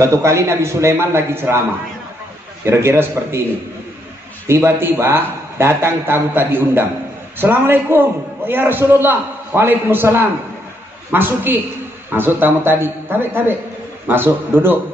Suatu kali Nabi Sulaiman lagi ceramah. Kira-kira seperti ini. Tiba-tiba datang tamu tadi undang. Assalamualaikum. Oh, ya Rasulullah. Waalaikumsalam. Masuki. Masuk tamu tadi. Tabe, tabe. Masuk, duduk.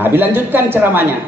Nabi lanjutkan ceramahnya.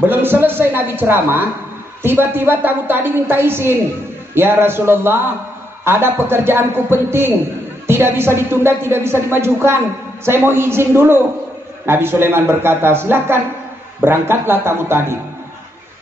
Belum selesai Nabi ceramah, tiba-tiba tamu tadi minta izin. Ya Rasulullah, ada pekerjaanku penting. Tidak bisa ditunda, tidak bisa dimajukan. Saya mau izin dulu. Nabi Sulaiman berkata, silahkan berangkatlah tamu tadi.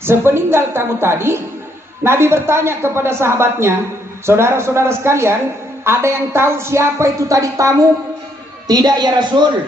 Sepeninggal tamu tadi, Nabi bertanya kepada sahabatnya, saudara-saudara sekalian, ada yang tahu siapa itu tadi tamu? Tidak ya Rasul.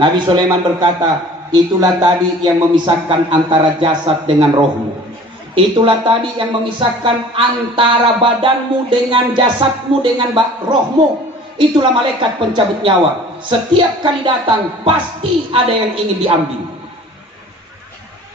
Nabi Sulaiman berkata, itulah tadi yang memisahkan antara jasad dengan rohmu. Itulah tadi yang memisahkan antara badanmu dengan jasadmu dengan rohmu. Itulah malaikat pencabut nyawa. Setiap kali datang pasti ada yang ingin diambil.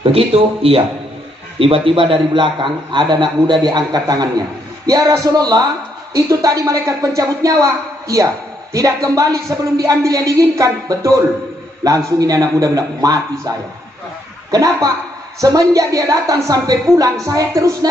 Begitu? Iya. Tiba-tiba dari belakang ada anak muda diangkat tangannya. Ya Rasulullah, itu tadi malaikat pencabut nyawa. Iya. Tidak kembali sebelum diambil yang diinginkan. Betul. Langsung ini anak muda bilang, mati saya. Kenapa? Semenjak dia datang sampai pulang, saya terus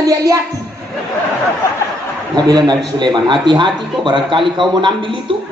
Nabi Nabi Sulaiman, hati-hati kok barangkali kau mau ambil itu.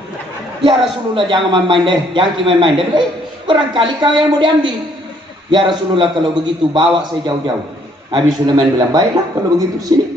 Ya Rasulullah jangan main-main deh, jangan main-main deh. Barangkali kau yang mau diambil. Ya Rasulullah kalau begitu bawa saya jauh-jauh. Nabi Sulaiman bilang, baiklah kalau begitu sini.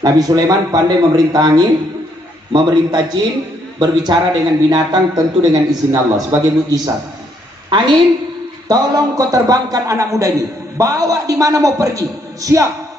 Nabi Sulaiman pandai memerintah angin, memerintah jin, berbicara dengan binatang tentu dengan izin Allah sebagai mujizat. Angin, tolong kau terbangkan anak muda ini. Bawa di mana mau pergi. Siap.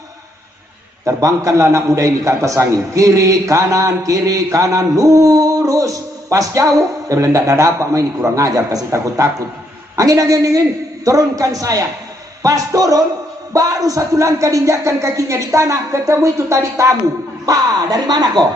Terbangkanlah anak muda ini ke atas angin. Kiri, kanan, kiri, kanan, lurus. Pas jauh, dia bilang, tidak ada apa, ini kurang ajar, kasih takut-takut. Angin, angin, angin, turunkan saya. Pas turun, baru satu langkah diinjakkan kakinya di tanah, ketemu itu tadi tamu. Pak, dari mana kok?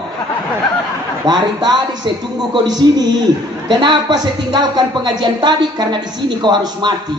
Dari tadi saya tunggu kau di sini. Kenapa saya tinggalkan pengajian tadi? Karena di sini kau harus mati.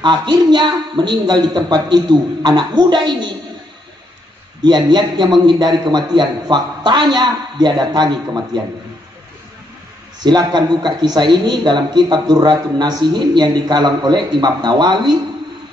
Akhirnya meninggal di tempat itu. Anak muda ini dia niatnya menghindari kematian. Faktanya dia datangi kematian. Silahkan buka kisah ini dalam kitab Durratun Nasihin yang dikalang oleh Imam Nawawi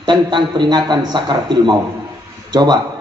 tentang peringatan sakaratil maut. Coba.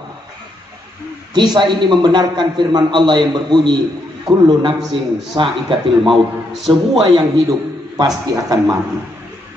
Kisah ini membenarkan firman Allah yang berbunyi, Kullu nafsin sa'ikatil maut. Semua yang hidup pasti akan mati.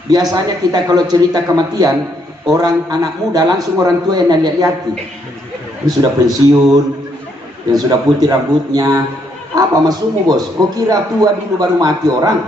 Biasanya kita kalau cerita kematian, orang anak muda langsung orang tua yang lihat-lihati yang sudah pensiun, yang sudah putih rambutnya. Apa maksudmu bos? Kok kira tua dulu baru mati orang?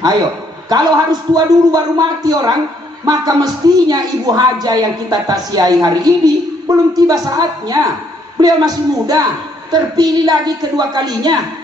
Ayo, kalau harus tua dulu baru mati orang, maka mestinya ibu haja yang kita tasiai hari ini belum tiba saatnya. Beliau masih muda, terpilih lagi kedua kalinya.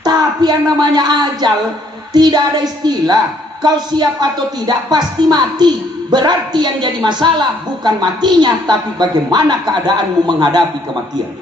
Tapi yang namanya ajal tidak ada istilah. Kau siap atau tidak pasti mati. Berarti yang jadi masalah bukan matinya, tapi bagaimana keadaanmu menghadapi kematian.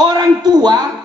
Orang tua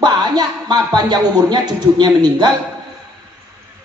banyak panjang umurnya cucunya meninggal.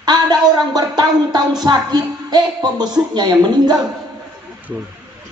Ada orang bertahun-tahun sakit, eh pembesuknya yang meninggal.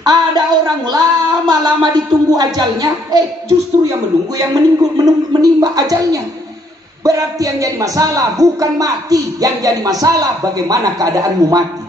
Ada orang lama-lama ditunggu ajalnya, eh justru yang menunggu yang menunggu, menimba ajalnya. Berarti yang jadi masalah bukan mati, yang jadi masalah bagaimana keadaanmu mati.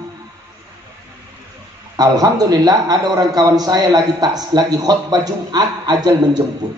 Alhamdulillah ada orang kawan saya lagi tak lagi khutbah Jumat ajal menjemput.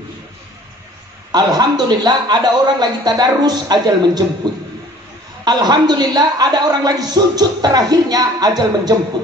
Alhamdulillah ada orang lagi tadarus ajal menjemput. Alhamdulillah ada orang lagi sujud terakhirnya ajal menjemput.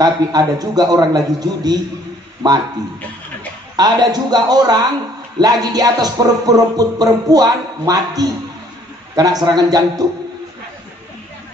Tapi ada juga orang lagi judi mati. Ada juga orang lagi di atas peremput perempuan mati. Kena serangan jantung.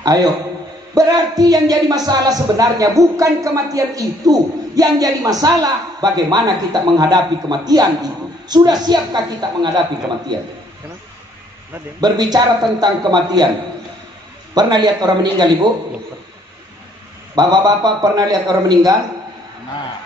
Ayo. Berarti yang jadi masalah sebenarnya bukan kematian itu. Yang jadi masalah bagaimana kita menghadapi kematian itu. Sudah siapkah kita menghadapi kematian? Berbicara tentang kematian. Pernah lihat orang meninggal ibu? Bapak-bapak pernah lihat orang meninggal?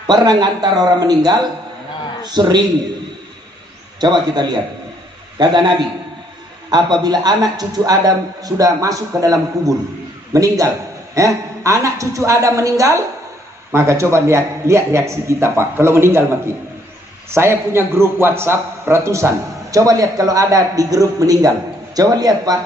Pernah. Ngantar orang meninggal? Sering Coba kita lihat. Kata Nabi, apabila anak cucu Adam sudah masuk ke dalam kubur, meninggal, eh, anak cucu Adam meninggal, maka coba lihat lihat reaksi kita Pak. Kalau meninggal mati. Saya punya grup WhatsApp ratusan. Coba lihat kalau ada di grup meninggal. Coba lihat Pak,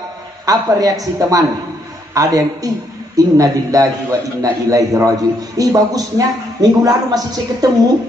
apa reaksi teman? ada yang ih inna lillahi wa inna ilaihi rajiun ih bagusnya minggu lalu masih saya ketemu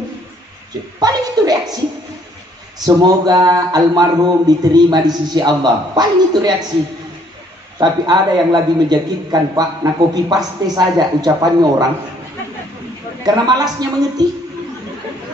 paling itu reaksi semoga almarhum diterima di sisi Allah. Paling itu reaksi. Tapi ada yang lebih menyakitkan pak nah kopi paste saja ucapannya orang. Karena malasnya mengerti.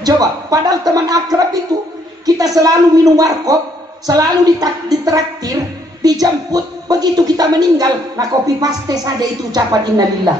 Coba padahal teman akrab itu kita selalu minum warkop selalu ditraktir dijemput. Begitu kita meninggal nah kopi paste saja itu ucapan innalillah.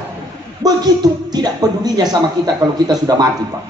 Begitu tidak pedulinya sama kita kalau kita sudah mati pak.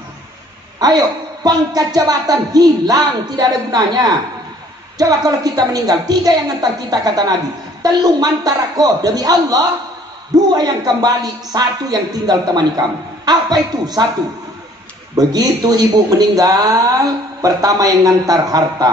Ayo pangkat jabatan hilang tidak ada gunanya coba kalau kita meninggal tiga yang ngantar kita kata Nabi telu mantarako demi Allah dua yang kembali satu yang tinggal temani kamu apa itu satu begitu ibu meninggal pertama yang ngantar harta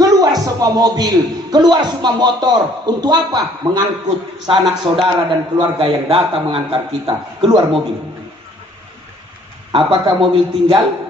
keluar semua mobil, keluar semua motor. Untuk apa? Mengangkut sanak saudara dan keluarga yang datang mengantar kita. Keluar mobil. Apakah mobil tinggal?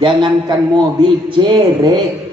Jangankan mobil, cere.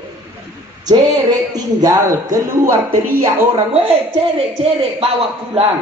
Cere tinggal, keluar teriak orang. Weh, cere, cere, bawa pulang.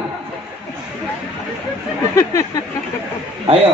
Ayo,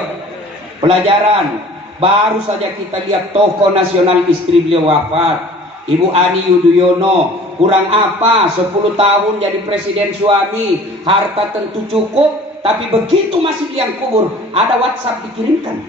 pelajaran. Baru saja kita lihat tokoh nasional istri beliau wafat Ibu Ani Yudhoyono kurang apa 10 tahun jadi presiden suami harta tentu cukup tapi begitu masih liang kubur ada WhatsApp dikirimkan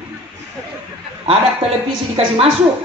ada televisi dikasih masuk.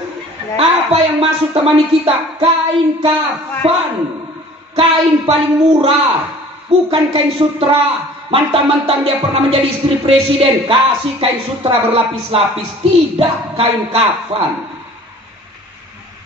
Apa yang masuk temani kita? Kain kafan. Kain paling murah. Bukan kain sutra. Mantan-mantan dia pernah menjadi istri presiden. Kasih kain sutra berlapis-lapis. Tidak kain kafan.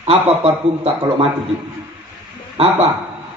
Apa parfum tak kalau mati? Apa?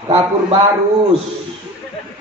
Kapur barus.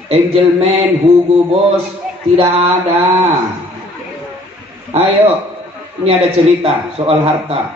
Angel Man, Hugo Boss. Tidak ada. Ayo, ini ada cerita soal harta.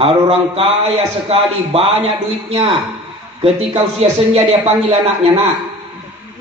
Ada orang kaya sekali, banyak duitnya. Ketika usia senja dia panggil anaknya, nak.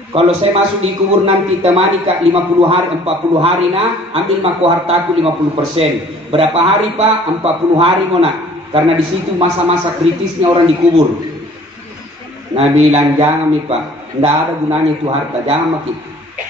Kalau saya masuk di kubur nanti temani kak 50 hari, 40 hari nak, ambil mako hartaku 50 persen. Berapa hari pak? 40 hari mau nak. Karena di situ masa-masa kritisnya orang dikubur. Nabi bilang jangan nih pak, tidak ada gunanya itu harta, jangan makin.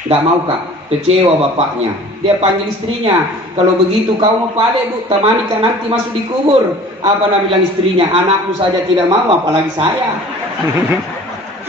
Tidak mau kak, kecewa bapaknya. Dia panggil istrinya, kalau begitu kau mau pada bu, temani kan nanti masuk dikubur. Apa Nabi bilang istrinya, anakmu saja tidak mau, apalagi saya.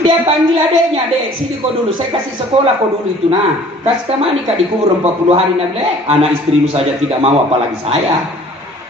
Dia panggil adiknya, dek, sini kau dulu, saya kasih sekolah kau dulu itu. Nah, kasih temani kak dikubur 40 hari, Nabi bilang, eh, anak istrimu saja tidak mau, apalagi saya.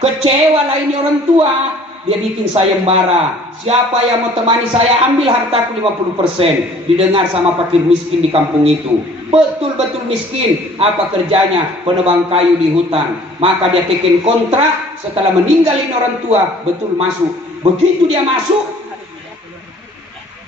Kecewa lah ini orang tua. Dia bikin sayembara. Siapa yang mau temani saya ambil hartaku 50%. Didengar sama fakir miskin di kampung itu. Betul-betul miskin. Apa kerjanya? Penebang kayu di hutan. Maka dia bikin kontrak. Setelah meninggal ini orang tua. Betul masuk. Begitu dia masuk.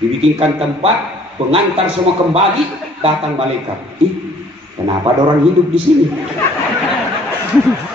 Dibikinkan tempat. Pengantar semua kembali. Datang malaikat. Ih, kenapa ada orang hidup di sini?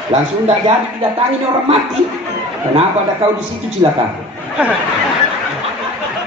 Langsung tidak jadi didatangi orang mati. Kenapa ada kau di situ cilaka?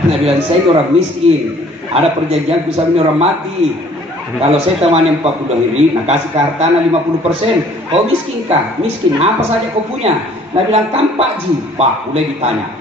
Nah bilang saya ini orang miskin. Ada perjanjian bisa ini orang mati. Kalau saya temani 40 hari, nah kasih ke hartana 50 persen. Kau miskin kah? Miskin. Apa saja kau punya? Nah bilang kampak ji. Pak, boleh ditanya.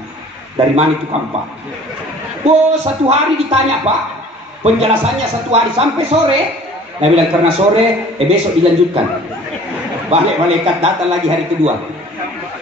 Dari mana itu kampak? Oh, satu hari ditanya pak. Penjelasannya satu hari sampai sore. Nah bilang karena sore, eh besok dilanjutkan. Balik malaikat datang lagi hari kedua.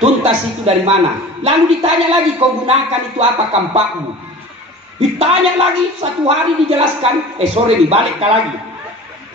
Tuntas itu dari mana? Lalu ditanya lagi, kau gunakan itu apa kampakmu? Ditanya lagi, satu hari dijelaskan, eh sore dibalik lagi.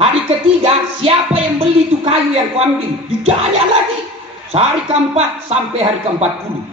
Hari ketiga, siapa yang beli itu kayu yang kau ambil? Ditanya lagi. Sehari keempat sampai hari keempat puluh.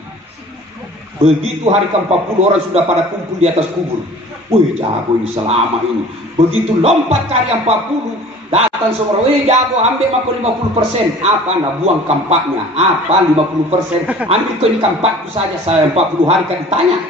Begitu hari keempat puluh orang sudah pada kumpul di atas kubur. Wih jago ini selama ini. Begitu lompat ke hari empat puluh, Datang semua, weh jago ambil aku 50 persen. Apa nak buang kampaknya? Apa 50 persen? Ambil kau ini kampakku saja, saya 40 hari kan ditanya.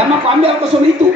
Lama aku ambil kosong itu.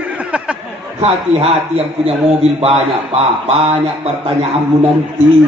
Hati-hati yang punya mobil banyak pak, banyak pertanyaanmu nanti.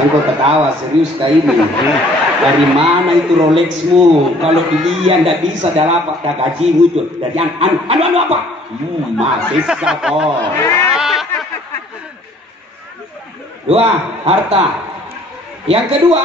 Kan kau ketawa serius kayak ini. Dari mana itu Rolexmu? Kalau dilihat tidak bisa dah apa gajimu itu. Dari anu anu anu, anu apa? Hmm, masih kok. Dua, harta. Yang kedua,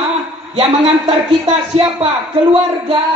yang mengantar kita siapa? Keluarga.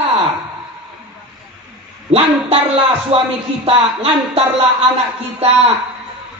ngantarlah suami kita, ngantarlah anak kita.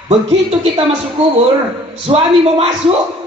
Begitu kita masuk kubur, suami mau masuk.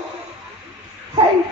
Hai.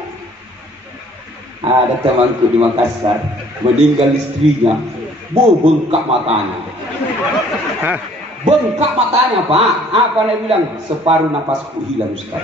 Ada temanku di Makassar, meninggal istrinya, bu bengkak matanya. Bengkak matanya pak, apa dia bilang? Separuh napasku hilang Ustaz.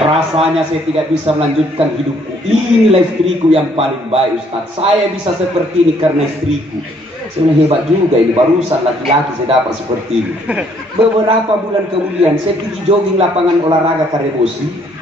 Rasanya saya tidak bisa melanjutkan hidupku. Inilah istriku yang paling baik Ustaz. Saya bisa seperti ini karena istriku. Sebenarnya hebat juga ini barusan laki-laki saya dapat seperti ini. Beberapa bulan kemudian saya pergi jogging lapangan olahraga Karebosi.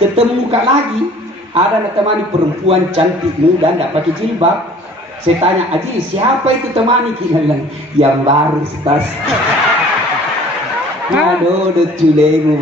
Ketemu muka lagi. Ada anak temani perempuan cantik muda tidak pakai jilbab. Saya tanya, Aji siapa itu temani? Kita bilang, yang baru Stas. Aduh, udah culemu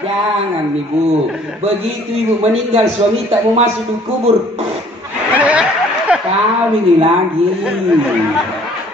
Jangan ibu. Begitu ibu meninggal suami tak mau masuk di kubur kami ini lagi.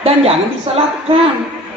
Dan jangan disalahkan.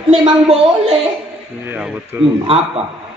Memang boleh. Iya betul. Hmm, apa?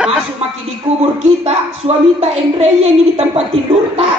Masuk maki di kubur kita, suami tak Andre yang di tempat tidur tak.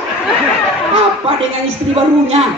Apa dengan istri barunya?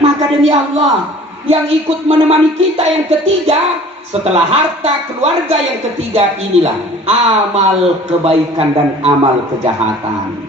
Maka demi Allah, yang ikut menemani kita yang ketiga, setelah harta keluarga yang ketiga inilah amal kebaikan dan amal kejahatan.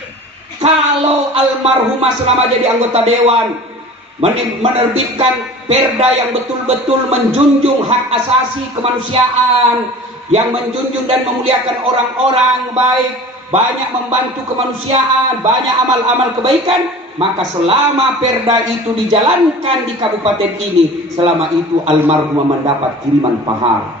Kalau almarhumah selama jadi anggota dewan menerbitkan perda yang betul-betul menjunjung hak asasi kemanusiaan, yang menjunjung dan memuliakan orang-orang baik, banyak membantu kemanusiaan, banyak amal-amal kebaikan, maka selama perda itu dijalankan di kabupaten ini, selama itu almarhumah mendapat kiriman pahala.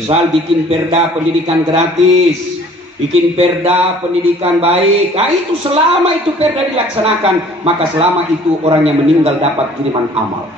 Misal bikin perda pendidikan gratis, bikin perda pendidikan baik. Nah itu selama itu perda dilaksanakan, maka selama itu orang yang meninggal dapat kiriman amal.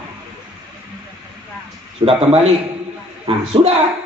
Sudah kembali? Nah sudah.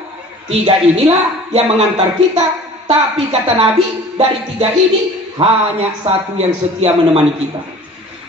Tiga inilah yang mengantar kita. Tapi kata Nabi, dari tiga ini hanya satu yang setia menemani kita.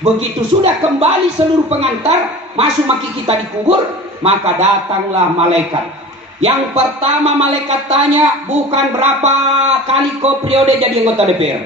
Begitu sudah kembali seluruh pengantar, masuk maki kita dikubur, maka datanglah malaikat yang pertama malaikat tanya bukan berapa kali kau periode jadi anggota DPR.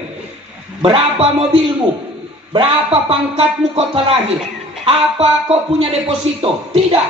Berapa mobilmu? Berapa pangkatmu kau terakhir? Apa kau punya deposito? Tidak.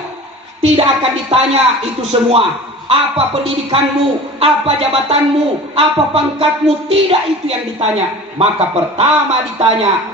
Tidak akan ditanya itu semua. Apa pendidikanmu? Apa jabatanmu? Apa pangkatmu? Tidak itu yang ditanya. Maka pertama ditanya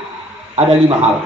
ada lima hal.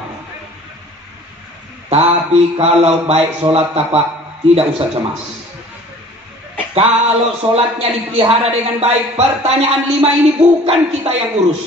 Tapi kalau baik sholat tapak tidak usah cemas. Kalau sholatnya dipelihara dengan baik, pertanyaan lima ini bukan kita yang urus.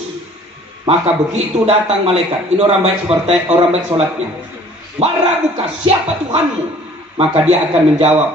Maka begitu datang malaikat, ini orang baik seperti orang baik sholatnya. Marah buka siapa Tuhanmu? Maka dia akan menjawab,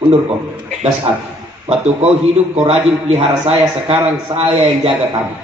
mundur kau, dasar. Waktu kau hidup, kau rajin pelihara saya, sekarang saya yang jaga kamu.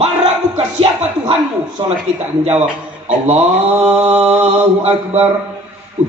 Marah buka siapa Tuhanmu? Sholat kita menjawab, Allahu Akbar. Uh,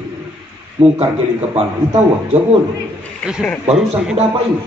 mungkar geling kepala. Tahu, jawab Barusan kuda apa ini?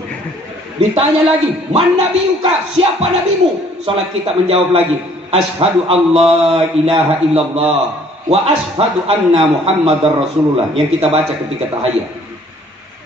Ditanya lagi, man nabiyuka? Siapa nabimu? Salat kita menjawab lagi, Ashadu Allah ilaha illallah wa ashadu anna Muhammadar Rasulullah yang kita baca ketika tahayat.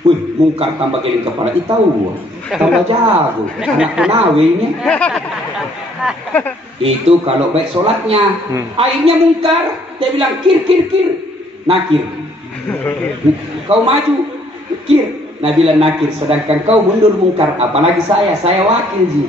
Wih, mungkar tambah geling kepala. Itu tahu, tambah jago. Anak penawe ini. Itu kalau baik sholatnya. Hmm. Akhirnya mungkar, dia bilang kir kir kir, nakir. Kau maju, kir. Nabila nakir sedangkan kau mundur mungkar apalagi saya saya wakil ji.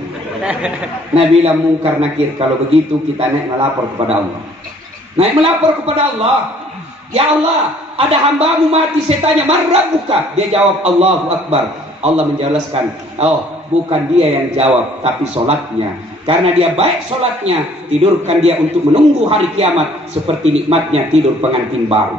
Nabila mungkar nakir. Kalau begitu kita naik melapor kepada Allah. Naik melapor kepada Allah. Ya Allah ada hambamu mati. Saya tanya marah buka dia jawab Allahu Akbar. Allah menjelaskan oh bukan dia yang jawab tapi solatnya. Karena dia baik solatnya tidurkan dia untuk menunggu hari kiamat seperti nikmatnya tidur pengantin baru.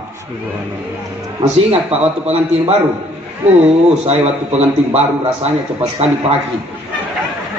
Masih ingat pak waktu pengantin baru Oh, saya waktu pengantin baru rasanya cepat sekali pagi.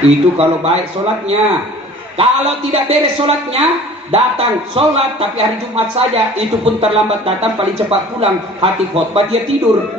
Itu kalau baik sholatnya. Kalau tidak beres sholatnya, datang sholat tapi hari Jumat saja. Itu pun terlambat datang paling cepat pulang. Hati khotbah dia tidur.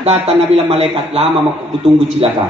Datang Nabi malaikat lama mau tunggu cilaka.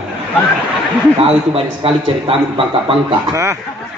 Kau itu banyak sekali ceritamu di pangkak-pangkak.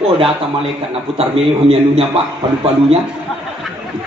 Oh datang malaikat nak putar menunya pak, palu-palunya.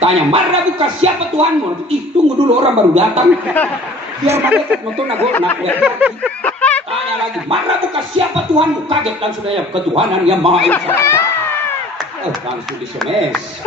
Tanya, marah bukan siapa Tuhanmu? Ih, tunggu dulu orang baru datang biar malaikat nonton nago nak tanya lagi mana bukan siapa Tuhanmu kaget dan sudah ya ketuhanan yang maha esa eh, langsung disemes.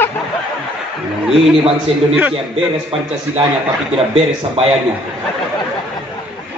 Yang ini bangsa Indonesia beres Pancasilanya tapi tidak beres sembahyangnya.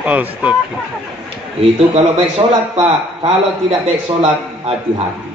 Astagfirullah. Itu kalau baik sholat Pak, kalau tidak baik sholat hati-hati.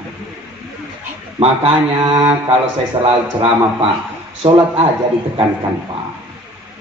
Makanya kalau saya selalu ceramah Pak, sholat aja ditekankan Pak.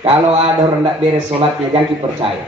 Kalau ada orang tidak beres sholatnya jangan percaya.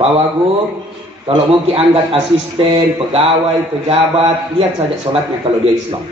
Pak Wagub, kalau mau dianggap asisten, pegawai, pejabat, lihat saja sholatnya kalau dia Islam.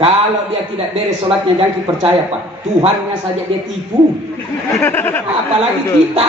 Kalau dia tidak beres sholatnya jangan percaya Pak. Tuhannya saja dia tipu. Apalagi kita.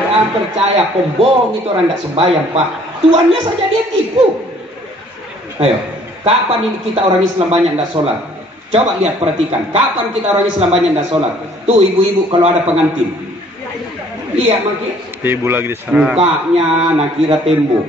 Jangan percaya pembohong itu orang tidak sembahyang Pak. Tuhannya saja dia tipu. Ayo, kapan ini kita orang Islam banyak tidak sholat? Coba lihat perhatikan. Kapan kita orang Islam banyak tidak sholat? Tuh ibu-ibu kalau ada pengantin. Iya makin. Ibu lagi di sana. Mukanya nakira tembok.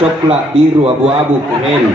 Coklat, biru, abu-abu, keren.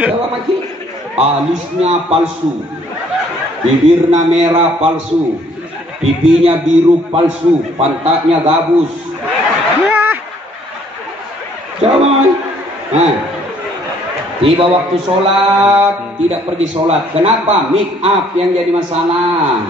Coba makin. Alisnya palsu. Bibirnya merah palsu. Pipinya biru palsu. Pantatnya gabus. Coba Nah, tiba waktu sholat tidak pergi sholat. Kenapa? Make up yang jadi masalah.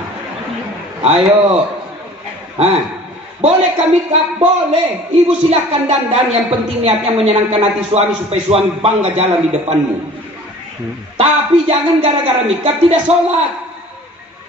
Ayo, Hah. Boleh kami up? Boleh. Ibu silahkan dandan. Yang penting niatnya menyenangkan hati suami supaya suami bangga jalan di depanmu. Tapi jangan gara-gara nikah tidak sholat.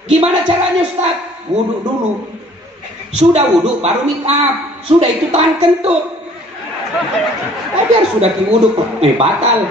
Gimana caranya Ustaz? Wudhu dulu. Sudah wudhu baru make up. Sudah itu tahan kentut. Tapi harus sudah ki wudhu. Eh batal.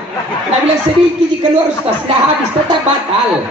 Nah bilang sedikit jika keluar Ustaz sudah habis tetap batal.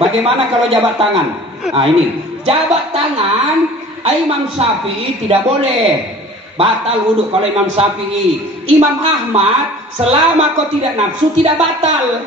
Bagaimana kalau jabat tangan? Nah ini, jabat tangan Imam Syafi'i tidak boleh. Batal wudhu kalau Imam Syafi'i. Imam Ahmad selama kau tidak nafsu tidak batal.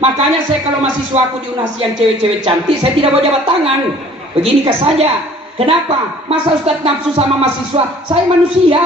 Makanya saya kalau mahasiswa aku di UNAS yang cewek-cewek cantik, saya tidak mau jabat tangan. Beginikah saja? Kenapa? Masa Ustadz nafsu sama mahasiswa? Saya manusia.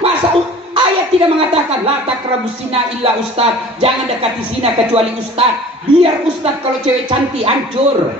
Masa ayat tidak mengatakan la takrabusina illa ustad jangan dekati zina kecuali ustad biar ustad kalau cewek cantik hancur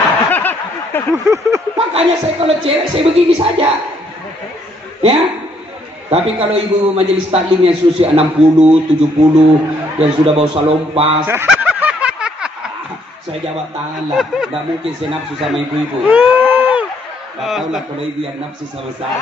makanya saya kalau cewek saya begini saja ya tapi kalau ibu majelis taklim yang susia 60, 70 yang sudah bawa salompas saya jawab tangan lah tidak mungkin saya nafsu sama ibu-ibu Gak tahu lah kalau ibu yang nafsu sama saya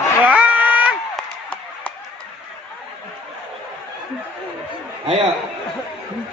Ayo.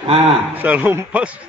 Ah. Salumpas.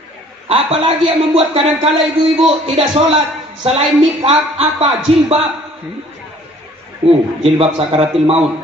Apalagi yang membuat kadang-kala ibu-ibu tidak sholat selain make up apa jilbab. Hmm, jilbab sakaratil maut.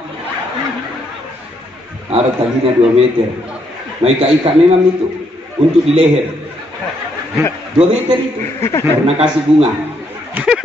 Ada talinya 2 meter. Nah ikat-ikat memang itu untuk di leher. 2 meter itu karena kasih bunga.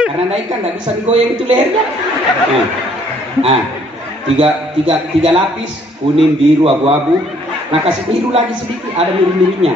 Karena naikkan tidak bisa digoyang itu lehernya. Nah, ah, tiga, tiga, tiga lapis kuning biru abu-abu Nah kasih biru lagi sedikit, ada biru-birunya.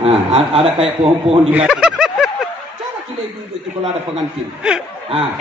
Nah, ada kayak pohon-pohon di belakang. Cara kita ibu itu kalau ada pengantin. Nah,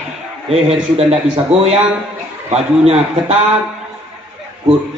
leher sudah tidak bisa goyang, bajunya ketat,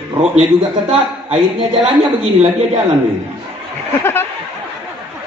roknya juga ketat, airnya jalannya beginilah dia jalan nih.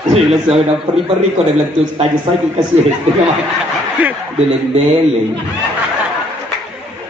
Sila sa udah peri-peri ko bilang tuh tayo sakit kasi beleng-beleng.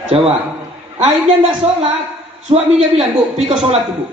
Coba, airnya nggak sholat, Suaminya bilang, Bu, piko sholat ibu.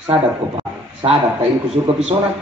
Sadar kok pak, sadar pak ini kusuka pi sholat.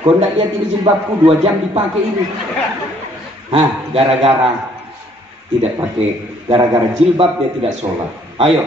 Kau ndak lihat ini jilbabku dua jam dipakai ini. Hah, gara-gara tidak pakai, gara-gara jilbab dia tidak sholat. Ayo,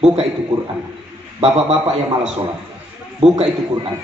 buka itu Quran. Bapak-bapak yang malas sholat, buka itu Quran.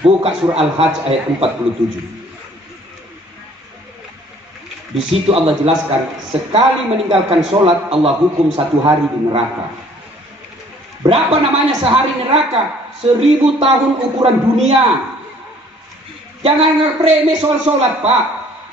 Buka surah Al-Hajj ayat 47. Di situ Allah jelaskan, sekali meninggalkan sholat, Allah hukum satu hari di neraka. Berapa namanya sehari neraka? Seribu tahun ukuran dunia. Jangan ngerpreme soal sholat pak.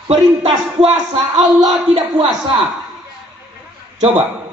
Perintah puasa, Allah tidak puasa. Coba.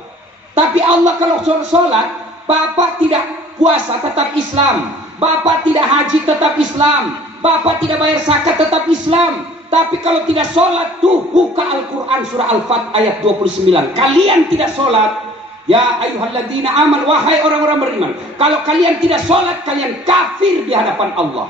Tapi Allah kalau sholat, Bapak tidak puasa tetap Islam. Bapak tidak haji tetap Islam. Bapak tidak bayar zakat tetap Islam. Tapi kalau tidak sholat tuh buka Al-Quran surah Al-Fat ayat 29. Kalian tidak sholat, Ya ayuhalladzina aman wahai orang-orang beriman, kalau kalian tidak sholat kalian kafir di hadapan Allah.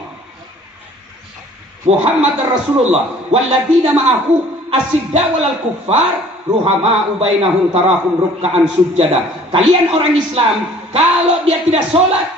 Muhammad Rasulullah walladzina ma'ahu asidda walal kuffar ruhama ubainahum tarahum rukkaan sujada. Kalian orang Islam, kalau dia tidak sholat,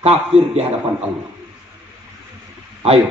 kafir di hadapan Allah. Ayo.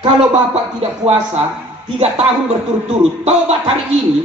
Kalau bapak tidak puasa, tiga tahun berturut-turut, tobat hari ini,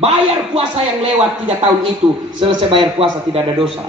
bayar puasa yang lewat tiga tahun itu, selesai bayar puasa tidak ada dosa.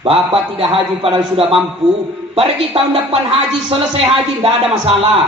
Bapak tidak haji padahal sudah mampu, pergi tahun depan haji, selesai haji, tidak ada masalah.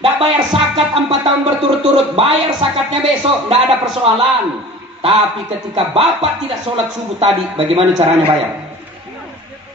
Tidak bayar sakat empat tahun berturut-turut, bayar sakatnya besok, tidak ada persoalan. Tapi ketika bapak tidak sholat subuh tadi, bagaimana caranya bayar?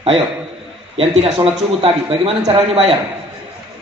Ayo, yang tidak sholat subuh tadi, bagaimana caranya bayar?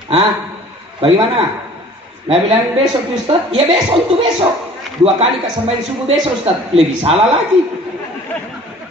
Ah, bagaimana? Nah bilang besok Ustaz, ya besok untuk besok. Dua kali kak sampai subuh besok Ustaz, lebih salah lagi.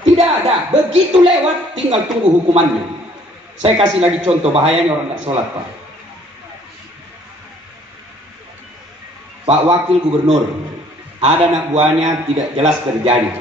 Tidak ada, begitu lewat, tinggal tunggu hukumannya. Saya kasih lagi contoh bahayanya orang tidak sholat Pak. Pak Wakil Gubernur, ada anak buahnya tidak jelas kerjanya.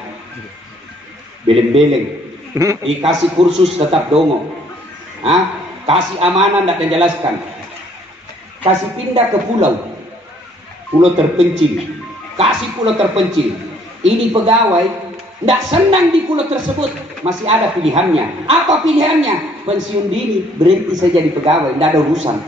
Beleng-beleng. Dikasih kursus tetap dongo. Hah? Kasih amanah tidak dijelaskan. Kasih pindah ke pulau. Pulau terpencil. Kasih pulau terpencil. Ini pegawai tidak senang di pulau tersebut. Masih ada pilihannya. Apa pilihannya? Pensiun dini. Berhenti saja di pegawai. Tidak ada urusan.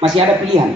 Masih ada pilihan.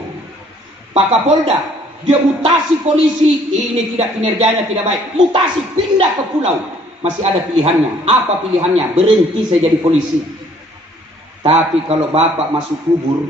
Pak Kapolda dia mutasi polisi, ini tidak kinerjanya tidak baik. Mutasi pindah ke pulau. Masih ada pilihannya. Apa pilihannya? Berhenti saya jadi polisi. Tapi kalau bapak masuk kubur,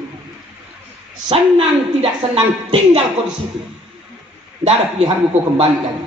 senang tidak senang tinggal kau di situ. Tidak ada pilihanmu kau kembali lagi.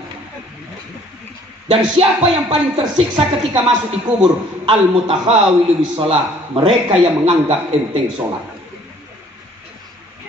Dan siapa yang paling tersiksa ketika masuk di kubur? Al-mutahawilu sholat. Mereka yang menganggap enteng sholat.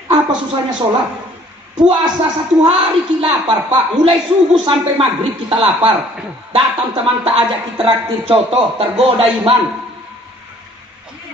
Apa susahnya sholat? Puasa satu hari kita lapar pak. Mulai subuh sampai maghrib kita lapar. Datang teman tak ajak kita traktir contoh Tergoda iman.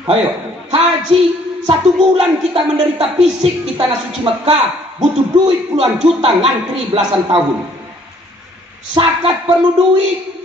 Ayo. Haji Satu bulan kita menderita fisik di tanah suci Mekah. Butuh duit puluhan juta Ngantri belasan tahun. Sakat perlu duit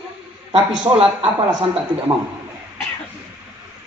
Tapi sholat apalah santak tidak mau?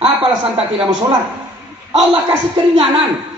Apalah santak tidak mau sholat? Allah kasih keringanan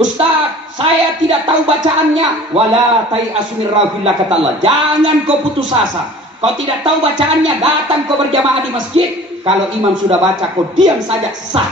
Ustaz, saya tidak tahu bacaannya. Wala tai rafillah kata Allah. Jangan kau putus asa. Kau tidak tahu bacaannya, datang kau berjamaah di masjid. Kalau imam sudah baca, kau diam saja, sah.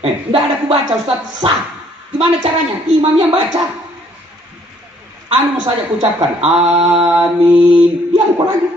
Eh, tidak ada ku baca Ustaz, sah. Gimana caranya? Imam yang baca. Anu saja ucapkan, amin. Diam kau lagi.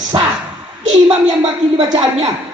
Sah. Imam yang bagi bacaannya,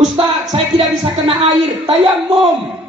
Ustaz, saya tidak bisa kena air. Tayamum.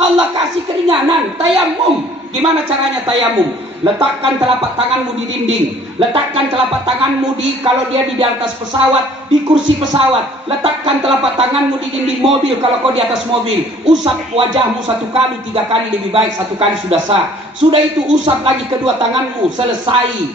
Allah kasih keringanan. Tayamum. Gimana caranya tayamum? Letakkan telapak tanganmu di dinding. Letakkan telapak tanganmu di kalau dia di, atas pesawat, di kursi pesawat. Letakkan telapak tanganmu di dinding mobil kalau kau di atas mobil. Usap wajahmu satu kali, tiga kali lebih baik. Satu kali sudah sah. Sudah itu usap lagi kedua tanganmu. Selesai.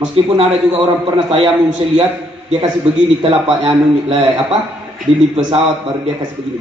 Meskipun ada juga orang pernah tayamum saya lihat dia kasih begini telapaknya anu apa? Di pesawat baru dia kasih begini.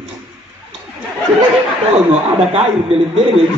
No, ada kayu beling-beling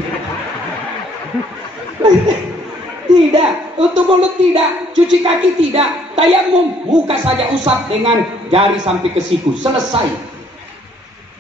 tidak. Untuk mulut tidak. Cuci kaki tidak. Tayamum. Muka saja usap dengan jari sampai ke siku. Selesai.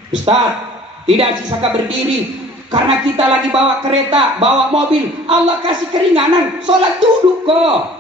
Ustaz tidak sisaka berdiri. Karena kita lagi bawa kereta bawa mobil. Allah kasih keringanan. Sholat duduk kok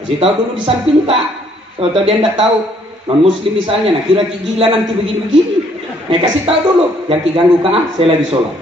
Kasih tahu dulu di samping tak. Kalau dia tidak tahu, non muslim misalnya, nah kira gila nanti begini-begini. Nah kasih tahu dulu, yang diganggu kan, saya lagi sholat.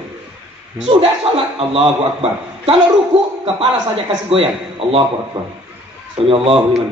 Hmm. Sudah sholat, Allahu Akbar. Kalau ruku, kepala saja kasih goyang. Allahu Akbar. Sami Allahu liman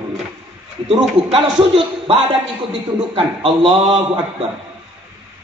Itu ruku. Kalau sujud, badan ikut ditundukkan. Allahu Akbar.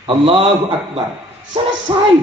Allahu Akbar. Selesai.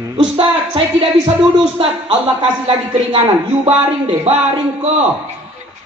Hmm. Ustaz, saya tidak bisa duduk Ustaz. Allah kasih lagi keringanan. You baring deh, baring kok.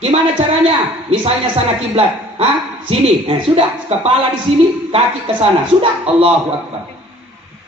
Gimana caranya? Misalnya sana kiblat, ah, sini, eh, sudah kepala di sini, kaki ke sana, sudah. Allahu Akbar.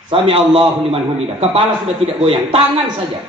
Sami Allahu liman hamidah. Kepala sudah tidak goyang, tangan saja.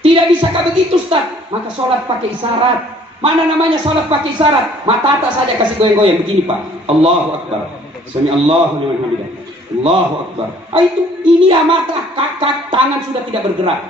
Tidak bisakah begitu, Ustaz? Maka sholat pakai isyarat. Mana namanya sholat pakai isyarat? Mata atas saja kasih goyang-goyang begini, Pak. Allahu Akbar. Sami Allahu liman hamidah. Allahu Akbar. Ah, itu ini ya mata, kakak, tangan sudah tidak bergerak.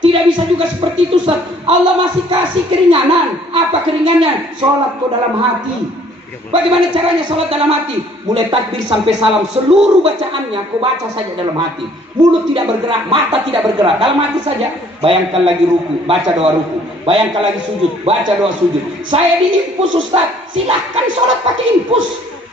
Tidak bisa juga seperti itu Ustaz. Allah masih kasih keringanan. Apa keringannya? Sholat kau dalam hati. Bagaimana caranya sholat dalam hati? Mulai takbir sampai salam seluruh bacaannya kau baca saja dalam hati. Mulut tidak bergerak, mata tidak bergerak, dalam hati saja. Bayangkan lagi ruku, baca doa ruku. Bayangkan lagi sujud, baca doa sujud. Saya di impus Ustaz, silahkan sholat pakai impus.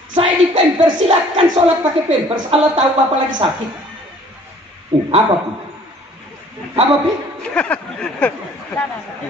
Saya di pemper, silahkan sholat pakai pemper. Allah tahu bapak lagi sakit. Uh, apa pun? Apa pun?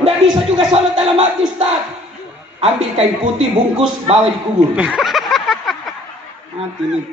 Tidak bisa juga sholat dalam hati Ustaz. Ambil kain putih bungkus bawa di kubur. Mati nih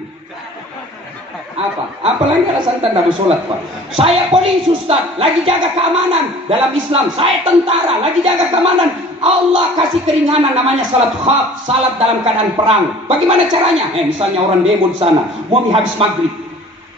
apa? Apalagi alasan tanda sholat pak? Saya polisi ustaz. Lagi jaga keamanan dalam Islam. Saya tentara. Lagi jaga keamanan. Allah kasih keringanan. Namanya salat khaf salat dalam keadaan perang. Bagaimana caranya? Eh misalnya orang demo di sana. Mau habis maghrib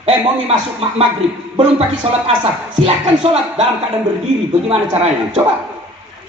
eh mau masuk ma maghrib. Belum pakai sholat asar. Silahkan sholat dalam keadaan berdiri. Bagaimana caranya? Coba.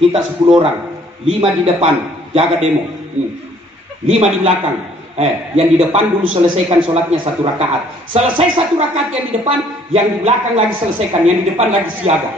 Kita 10 orang. Lima di depan. Jaga demo. Hmm. lima di belakang. Eh yang di depan dulu selesaikan sholatnya satu rakaat. Selesai satu rakaat yang di depan yang di belakang lagi selesaikan. Yang di depan lagi siaga.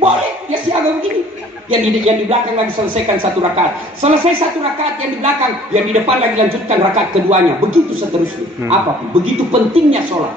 Boleh. Ya siaga begini. Yang di yang di belakang lagi selesaikan satu rakaat. Selesai satu rakaat yang di belakang yang di depan lagi lanjutkan rakaat keduanya. Begitu seterusnya. Hmm. apa pun. Begitu pentingnya sholat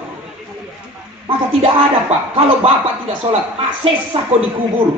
maka tidak ada pak kalau bapak tidak sholat sesa kau dikubur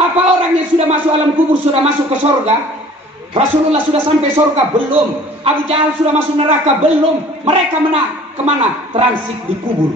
apa orang yang sudah masuk alam kubur sudah masuk ke sorga? Rasulullah sudah sampai sorga? Belum. Abu Jahal sudah masuk neraka? Belum. Mereka mana? Ke mana? Transit di kubur.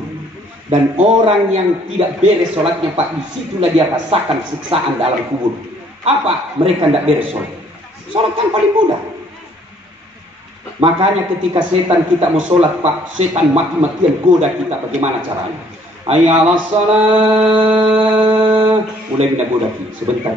Dan orang yang tidak beres sholatnya Pak, di situlah dia rasakan siksaan dalam kubur. Apa? Mereka tidak beres sholat. Sholat kan paling mudah. Makanya ketika setan kita mau sholat Pak, setan mati-matian goda kita bagaimana caranya? Ayah salat. Mulai minta godaki sebentar.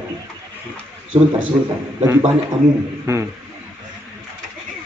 Sebentar, sebentar. Lagi hmm. banyak tamu. Hmm.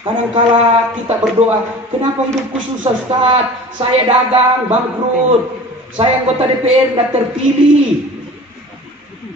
Kadangkala kita berdoa, kenapa hidupku susah Ustaz? Saya dagang, bangkrut. Saya anggota DPR tidak terpilih.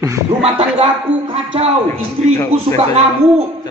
Rumah tanggaku kacau, istriku suka ngamuk,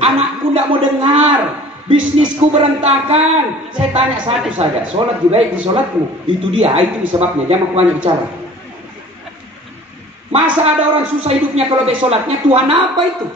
anakku tidak mau dengar, bisnisku berantakan. Saya tanya satu saja, sholat juga di sholatmu. Itu dia, itu sebabnya. Jangan banyak bicara. Masa ada orang susah hidupnya kalau baik sholatnya? Tuhan apa itu?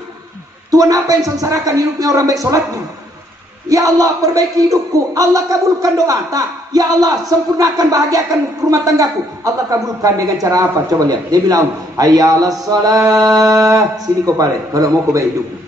Tuhan apa yang sengsarakan hidupnya orang baik sholatnya? Ya Allah perbaiki hidupku Allah kabulkan doa tak Ya Allah sempurnakan bahagiakan rumah tanggaku Allah kabulkan dengan cara apa Coba lihat Dia bilang Hayya ala salat Sini kau paling Kalau mau kau baik hidupku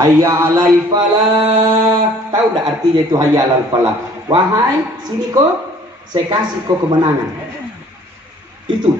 Hayya alal falah. Tahu tak artinya itu hayya alal falah? Wahai, sini kok saya kasih kau kemenangan. Itu.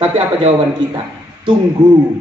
Tapi apa jawaban kita? Tunggu.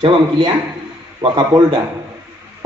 Coba mungkin Wakapolda,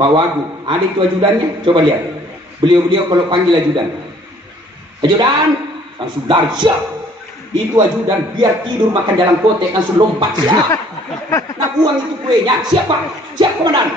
Pak Wagu, ada itu ajudannya? Coba lihat. Beliau-beliau kalau panggil ajudan. Ajudan, langsung dari siap. Itu ajudan, biar tidur makan jalan kotek, langsung lompat siap. Nah buang itu kuenya, siapa? Siap komandan.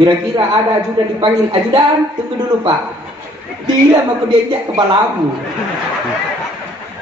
Kira-kira ada ajudan dipanggil, ajudan, tunggu dulu pak. Dia mau injak kepalamu.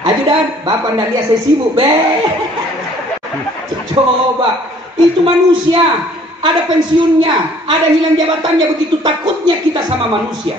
Ajudan, bapak ndak lihat saya sibuk, be. Coba, itu manusia. Ada pensiunnya, ada hilang jabatannya begitu takutnya kita sama manusia.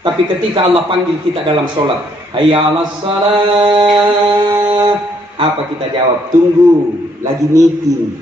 Tapi ketika Allah panggil kita dalam sholat, Hayya salat. Apa kita jawab? Tunggu, lagi meeting.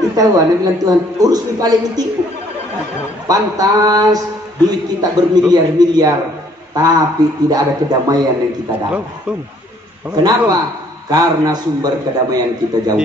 Kita tahu, bilang Tuhan, urus nih paling meeting. Pantas duit kita bermiliar-miliar, tapi tidak ada kedamaian yang kita dapat. Kenapa? Karena sumber kedamaian kita jauh.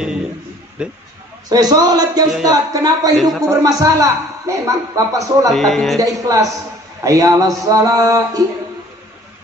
Iya. Saya sholat ya iya, iya. Ustaz, kenapa hidupku bermasalah? Memang Bapak sholat tapi tidak ikhlas. Ayalah salah.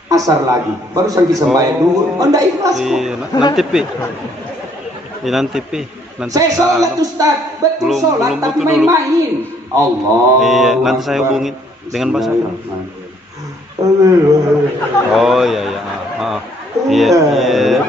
Asar lagi. Baru sampai sembahyang dulu. Oh, tidak ikhlas kok. Nanti pi. Nanti pi. Saya sholat Ustaz, betul sholat tapi main-main. Allah. Iya, nanti saya hubungin dengan bahasa Arab. Oh iya iya. Ah, Iya iya.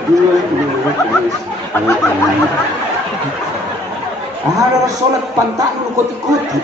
Ada sholat pantat lu koti-koti.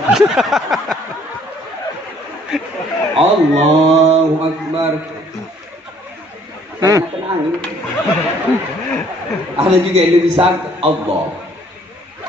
Allahu Akbar. Hmm. Ada juga yang lebih. Allah.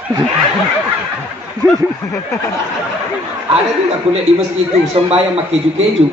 Ada juga kuliah di masjid itu sembahyang pakai keju-keju.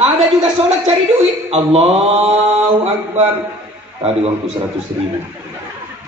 Ada juga sholat cari duit. Allahu Akbar. Tadi waktu seratus ribu.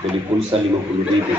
Beli pulsa 50 ribu.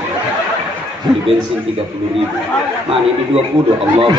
Beli bensin 30 ribu. Mana ini 20 Allah.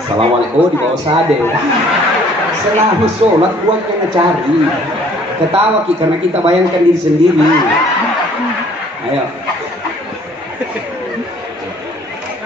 Assalamualaikum. Oh di bawah sade. Selama sholat buat yang cari. Ketawa ki karena kita bayangkan diri sendiri. Ayo.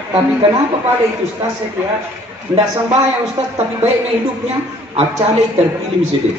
Tapi kenapa pada itu Ustaz ya tidak sembahyang Ustaz tapi baiknya hidupnya. Acale terpilih sini.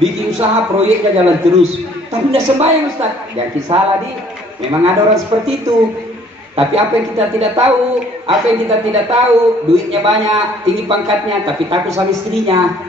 Bikin usaha proyeknya jalan terus. Tapi tidak sembahyang Ustaz. Jangan salah di memang ada orang seperti itu. Tapi apa yang kita tidak tahu apa yang kita tidak tahu duitnya banyak tinggi pangkatnya tapi takut sama istrinya.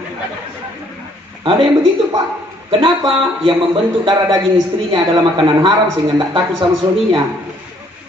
Ada yang begitu Pak. Kenapa? Yang membentuk darah daging istrinya adalah makanan haram sehingga tidak takut sama suaminya.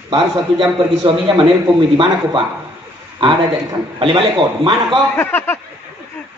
Baru satu jam pergi suaminya menelpon di mana kok Pak ada aja ikan. Balik-balik kok mana kok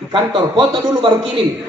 di kantor foto dulu baru kirim.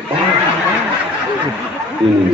Hmm.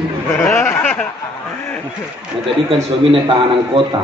menjadikan suaminya tahanan kota.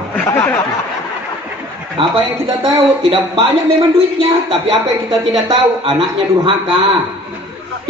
Apa yang kita tahu? Tidak banyak memang duitnya. Tapi apa yang kita tidak tahu? Anaknya durhaka.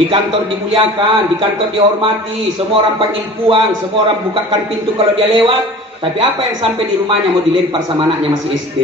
Di kantor dimuliakan di kantor dihormati. Semua orang panggil puang semua orang bukakan pintu kalau dia lewat. Tapi apa yang sampai di rumahnya mau dilempar sama anaknya masih SD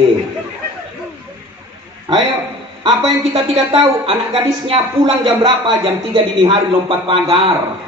Ayo, apa yang kita tidak tahu? Anak gadisnya pulang jam berapa? Jam 3 dini hari lompat pagar.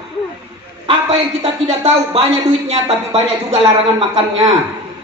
Apa yang kita tidak tahu? Banyak duitnya tapi banyak juga larangan makannya.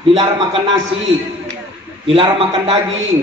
Dilarang makan nasi, dilarang makan daging,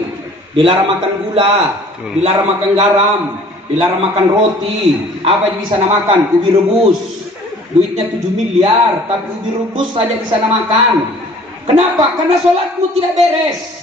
dilarang makan gula, dilarang makan garam, dilarang makan roti. Apa yang bisa namakan? Ubi rebus. Duitnya 7 miliar, tapi ubi rebus saja bisa namakan. Kenapa? Karena sholatmu tidak beres.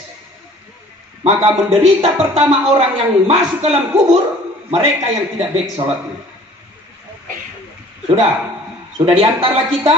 Maka menderita pertama orang yang masuk ke dalam kubur, mereka yang tidak baik sholatnya. Sudah, sudah diantarlah kita,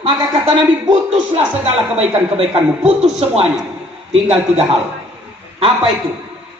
maka kata Nabi, putuslah segala kebaikan-kebaikanmu, putus semuanya. Tinggal tiga hal. Apa itu?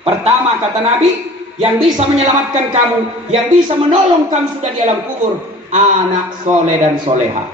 Pertama kata Nabi, yang bisa menyelamatkan kamu, yang bisa menolong kamu sudah di alam kubur, anak soleh dan soleha.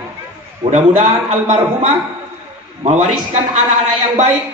Mudah-mudahan almarhumah mewariskan anak-anak yang baik,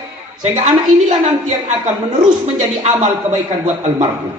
sehingga anak inilah nanti yang akan menerus menjadi amal kebaikan buat almarhum.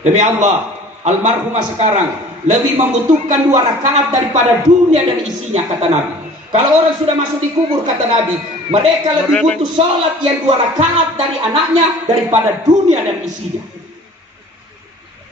Demi Allah, almarhumah sekarang lebih membutuhkan dua rakaat daripada dunia dan isinya kata Nabi. Kalau orang sudah masuk di kubur kata Nabi, mereka lebih butuh sholat yang dua rakaat dari anaknya daripada dunia dan isinya.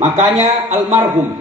Makanya almarhum,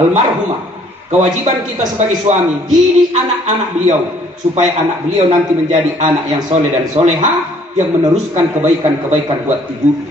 almarhumah, kewajiban kita sebagai suami didik anak-anak beliau supaya anak beliau nanti menjadi anak yang soleh dan soleha yang meneruskan kebaikan-kebaikan buat ibunya.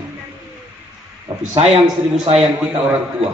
Tapi sayang seribu sayang kita orang tua.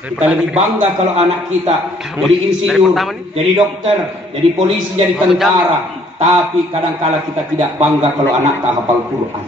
Kita lebih bangga kalau anak kita jadi insinyur, jadi dokter, jadi polisi, jadi tentara. Tapi kadang-kala kita tidak bangga kalau anak tak hafal Quran.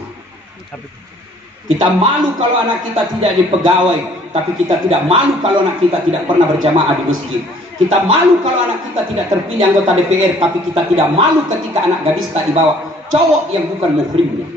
Kita malu kalau anak kita tidak jadi pegawai, tapi kita tidak malu kalau anak kita tidak pernah berjamaah di masjid. Kita malu kalau anak kita tidak terpilih anggota DPR, tapi kita tidak malu ketika anak gadis tak dibawa cowok yang bukan muhrimnya.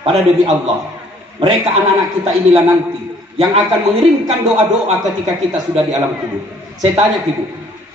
Pada demi Allah, mereka anak-anak kita inilah nanti yang akan mengirimkan doa-doa ketika kita sudah di alam kubur. Saya tanya ibu,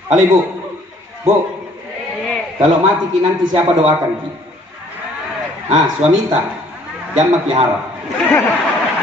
halo ibu, bu, kalau mati ki nanti siapa doakan ki? Ah, suami tak, jangan maki harap.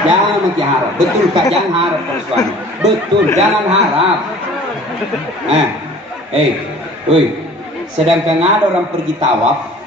Jangan maki harap. Betul kak, jangan harap kalau suami. Betul, jangan harap. Nah, eh, hey, sedangkan ada orang pergi tawaf,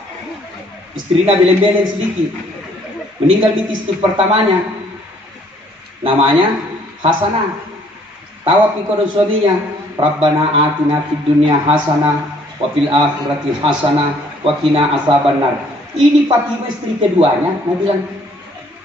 istrinya belen-belen sedikit, meninggal di istri pertamanya, namanya Hasanah. Tawaf ikut suaminya, Rabbana atina fid dunya hasanah wa fil akhirati hasanah wa qina azabannar. Ini Fatimah istri keduanya, nah bilang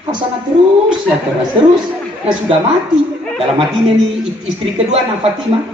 Hasanah terus ya terus terus, nah sudah mati. Dalam hati ini istri kedua nah Fatimah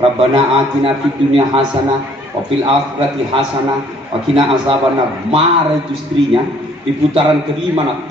Rabbana atina fid dunya hasanah wa fil akhirati hasanah wa qina azabannar. Marah itu istrinya di putaran kelima nak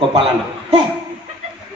kepala Heh,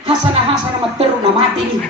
Hasanah Hasanah terus nak mati nih.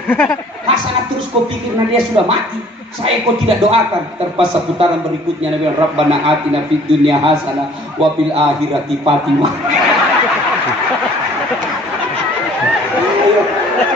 Hasanah terus kau pikir nah dia sudah mati. Saya kau tidak doakan. Terpaksa putaran berikutnya Nabi Rabbana atina fid dunya hasanah wa fil akhirati Fatimah.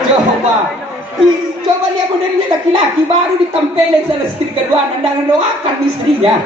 Coba Coba kemudian dia laki-laki baru ditempelin sama istri kedua dan doakan istrinya.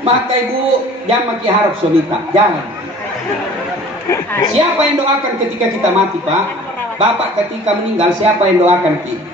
Maka ibu jangan maki harap suami pak, jangan. Siapa yang doakan ketika kita mati pak? Bapak ketika meninggal siapa yang doakan kita?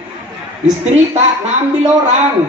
Istri tak nambil orang.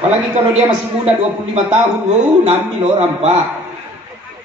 Apalagi kalau dia masih muda 25 tahun, oh, nambil orang pak.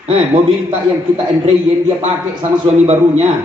Eh, mobil tak yang kita yang dia pakai sama suami barunya.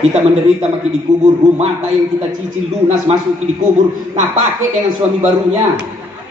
Kita menderita makin dikubur. Rumah tak yang kita cicil lunas masuk dikubur. Nah pakai dengan suami barunya.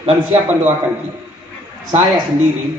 Lalu siapa doakan kita? Saya sendiri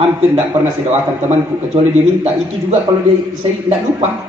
hampir tidak pernah saya doakan temanku kecuali dia minta. Itu juga kalau dia saya tidak lupa.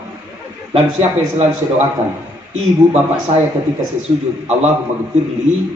Lalu siapa yang selalu saya doakan? Ibu bapak saya ketika saya sujud Allahumma gfirli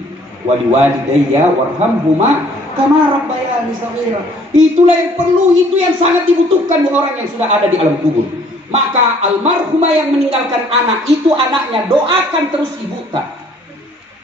wali walidayya warhamhuma kama rabbayani saghira. Itulah yang perlu itu yang sangat dibutuhkan orang yang sudah ada di alam kubur. Maka almarhumah yang meninggalkan anak itu anaknya doakan terus ibu tak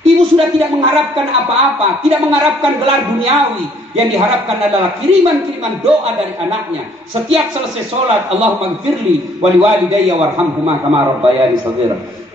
Ibu sudah tidak mengharapkan apa-apa, tidak mengharapkan gelar duniawi. Yang diharapkan adalah kiriman-kiriman doa dari anaknya. Setiap selesai sholat, Allahumma gfirli wali walidayya warhamhumah kama rabbayani.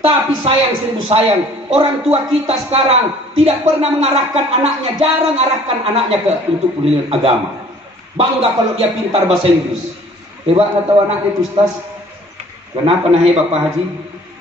Tapi sayang seribu sayang, orang tua kita sekarang tidak pernah mengarahkan anaknya, jarang arahkan anaknya ke untuk pendidikan agama. Bangga kalau dia pintar bahasa Inggris. Hebat atau anak itu Ustaz? Kenapa nah Pak Haji?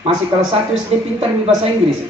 Masih kalau satu SD pintar di bahasa Inggris.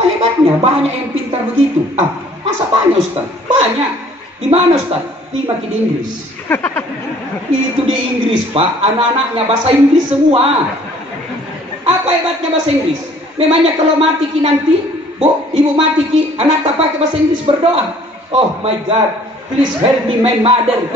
Apa hebatnya? Banyak yang pintar begitu. Ah, masa banyak Ustaz? Banyak. Di mana Ustaz? Di makin Inggris. Itu di Inggris, Pak. Anak-anaknya bahasa Inggris semua. Apa hebatnya bahasa Inggris? Memangnya kalau mati ki nanti, Bu, ibu mati ki, anak tak pakai bahasa Inggris berdoa. Oh my God, please help me my mother.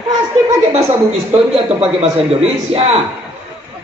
Pasti pakai bahasa Bugis atau pakai bahasa Indonesia.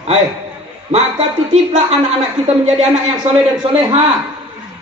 Ayo, maka titiplah anak-anak kita menjadi anak yang soleh dan soleha.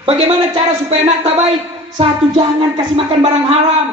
Bagaimana cara supaya anak tak baik? Satu, jangan kasih makan barang haram.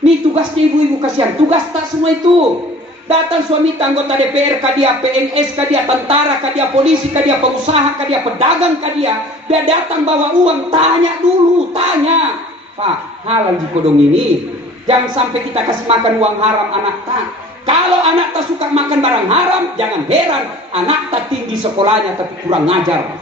Ini tugasnya ibu-ibu kasihan. Tugas tak semua itu. Datang suami anggota DPR, kah dia PNS, kah dia tentara, kah dia polisi, kah dia pengusaha, kah dia pedagang, kah dia. Dia datang bawa uang, tanya dulu, tanya. Pak, halal di kodong ini. Jangan sampai kita kasih makan uang haram anak tak. Kalau anak tak suka makan barang haram, jangan heran anak tak tinggi sekolahnya tapi kurang ngajar.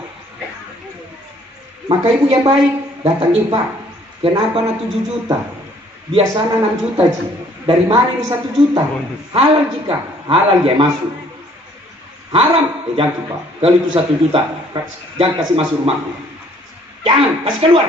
Maka ibu yang baik datang Pak, kenapa nak 7 juta? Biasanya 6 juta ji. Dari mana ini 1 juta? Halal jika halal dia masuk. Haram, eh jangan Pak. Kalau itu 1 juta, jangan kasih masuk rumahku. Jangan, kasih keluar.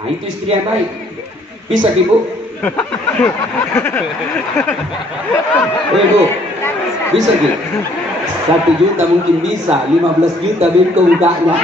Nah itu istri yang baik. Bisa ibu? Eh bu, bisa gitu? Satu juta mungkin bisa, 15 juta beko mukanya.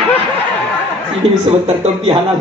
Ini sebentar topi halal.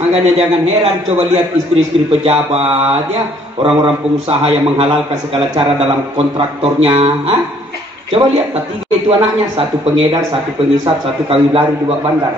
Makanya jangan heran coba lihat istri-istri pejabat ya, orang-orang pengusaha yang menghalalkan segala cara dalam kontraktornya. Ha? Coba lihat, tiga itu anaknya, satu pengedar, satu pengisap, satu kawin lari di bandar.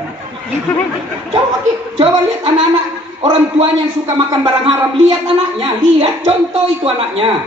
Coba, coba lihat anak-anak Orang tuanya yang suka makan barang haram, lihat anaknya, lihat contoh itu anaknya.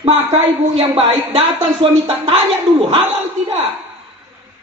Maka ibu yang baik datang suami tak tanya dulu halal tidak.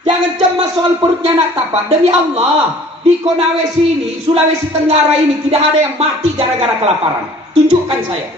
Jangan cemas soal perutnya anak tapak. Demi Allah, di Konawe sini, Sulawesi Tenggara ini tidak ada yang mati gara-gara kelaparan. Tunjukkan saya.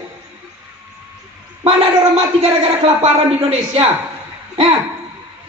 Mana ada orang mati gara-gara kelaparan di Indonesia? Ya,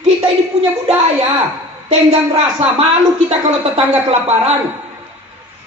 kita ini punya budaya. Tenggang rasa, malu kita kalau tetangga kelaparan.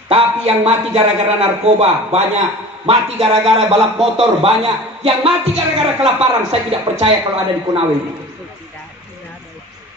Tapi yang mati gara-gara narkoba banyak, mati gara-gara balap motor banyak, yang mati gara-gara kelaparan saya tidak percaya kalau ada di Konawe ini.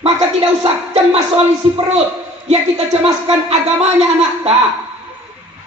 Maka tidak usah cemas soal isi perut, ya kita cemaskan agamanya anak tak.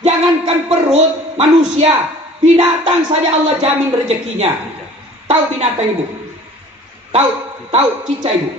Jangankan perut manusia, binatang saja Allah jamin rezekinya. Tahu binatang ibu? Tahu, tahu cicak ibu?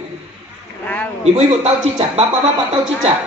Ibu-ibu tahu cicak, bapak-bapak tahu cicak?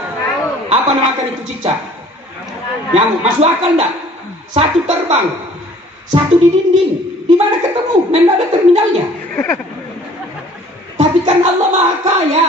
Apa namakan itu cicak? Nyamuk masuk akal enggak? Satu terbang, satu di dinding. Di mana ketemu? Memang ada terminalnya. Tapi kan Allah Maha Kaya.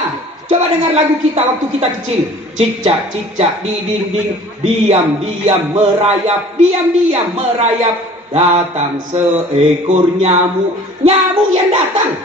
Coba dengar lagu kita waktu kita kecil. Cicak, cicak di dinding, diam, diam, merayap, diam, diam, merayap. Datang seekor nyamuk. Nyamuk yang datang.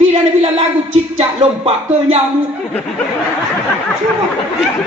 Tidak ada bilang lagu cicak lompat ke nyamuk.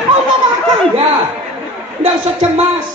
Allah Maha Kaya. Tidak usah cemas.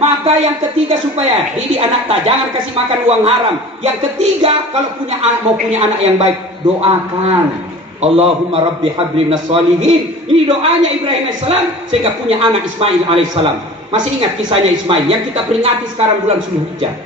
Maka yang ketiga supaya didik anak tak jangan kasih makan uang haram. Yang ketiga kalau punya anak mau punya anak yang baik doakan. Allahumma Rabbi habli minas salihin. Ini doanya Ibrahim alaihissalam sehingga punya anak Ismail alaihissalam. Masih ingat kisahnya Ismail yang kita peringati sekarang bulan Zulhijjah.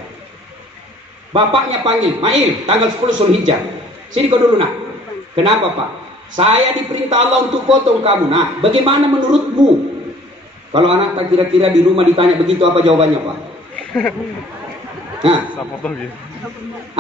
Bapaknya panggil, Mail, tanggal 10 Zulhijjah. Sini kau dulu nak. Kenapa Pak? Saya diperintah Allah untuk potong kamu. Nah, bagaimana menurutmu? Kalau anak tak kira-kira di rumah ditanya begitu apa jawabannya, Pak? Nah,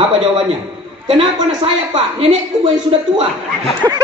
apa jawabannya? Kenapa anak saya, Pak? Nenekku yang sudah tua.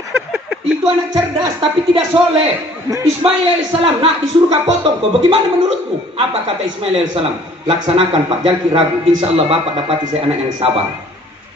Itu anak cerdas tapi tidak soleh. Ismail alaihissalam nak disuruh kau potong kau. Bagaimana menurutmu? Apa kata Ismail alaihissalam? Laksanakan Pak, jangan ragu. Insya Allah Bapak dapati saya anak yang sabar.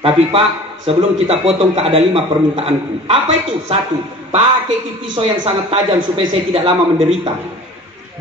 Tapi Pak, sebelum kita potong ke ada lima permintaanku. Apa itu? Satu, pakai pisau yang sangat tajam supaya saya tidak lama menderita.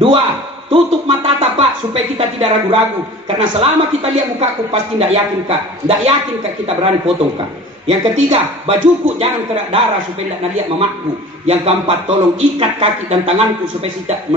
Dua, tutup mata Pak supaya kita tidak ragu-ragu. Karena selama kita lihat mukaku pasti tidak yakin kak. Tidak yakin kak kita berani potong kak. Yang ketiga, bajuku jangan kena darah supaya tidak lihat mamaku. Yang keempat, tolong ikat kaki dan tanganku supaya tidak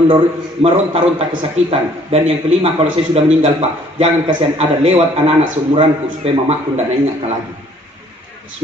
meronta-ronta kesakitan. Dan yang kelima, kalau saya sudah meninggal Pak, jangan kasihan ada lewat anak-anak seumuranku supaya mamaku tidak ingat lagi.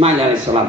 Alaihissalam.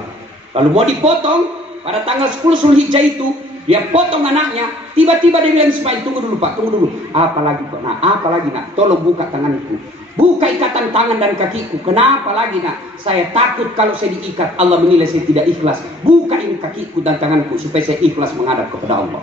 Lalu mau dipotong pada tanggal 10 Zulhijjah itu, dia potong anaknya, tiba-tiba dia bilang Ismail, tunggu dulu Pak, tunggu dulu. Apalagi Pak, nah, apalagi nak, tolong buka tanganku. Buka ikatan tangan dan kakiku. Kenapa lagi nak? Saya takut kalau saya diikat Allah menilai saya tidak ikhlas. Buka kakiku dan tanganku supaya saya ikhlas menghadap kepada Allah.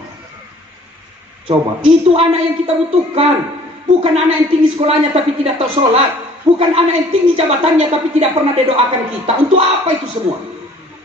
Coba, itu anak yang kita butuhkan. Bukan anak yang tinggi sekolahnya tapi tidak tahu sholat. Bukan anak yang tinggi jabatannya tapi tidak pernah didoakan kita. Untuk apa itu semua?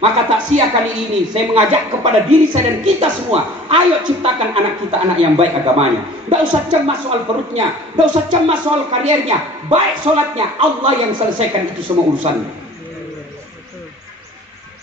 Maka tak sia kali ini saya mengajak kepada diri saya dan kita semua. Ayo ciptakan anak kita anak yang baik agamanya. Tidak usah cemas soal perutnya. Tidak usah cemas soal kariernya. Baik sholatnya. Allah yang selesaikan itu semua urusannya.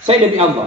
Saya demi Allah.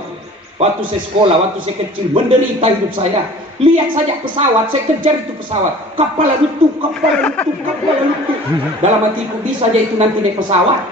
Waktu saya sekolah, waktu saya kecil, menderita hidup saya. Lihat saja pesawat, saya kejar itu pesawat. Kapal runtuh, kapal runtuh, kapal runtuh. Dalam hatiku bisa aja itu nanti naik pesawat.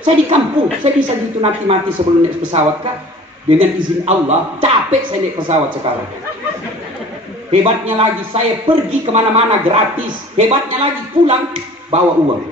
Saya di kampung, saya bisa gitu nanti mati sebelum naik pesawat kak. Dengan izin Allah, capek saya naik pesawat sekarang. Hebatnya lagi, saya pergi ke mana-mana gratis. Hebatnya lagi, pulang bawa uang.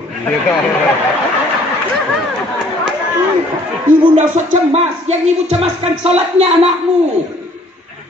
Ibu tidak usah cemas. Yang ibu cemaskan sholatnya anakmu.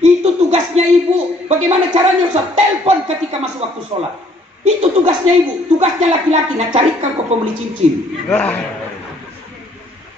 Itu tugasnya ibu. Bagaimana caranya usah telepon ketika masuk waktu sholat. Itu tugasnya ibu. Tugasnya laki-laki. Nah carikan kau pembeli cincin.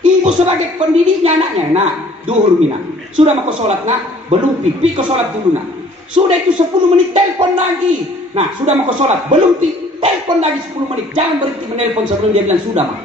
Ibu sebagai pendidiknya anaknya, nak, duhur mina. Sudah mau sholat nak, belum pipi ke sholat dulu nak. Sudah itu 10 menit telepon lagi. Nah, sudah mau sholat, belum pipi, telepon lagi 10 menit. Jangan berhenti menelpon sebelum dia bilang sudah mak.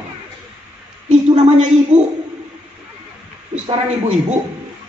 Itu namanya ibu. Sekarang ibu-ibu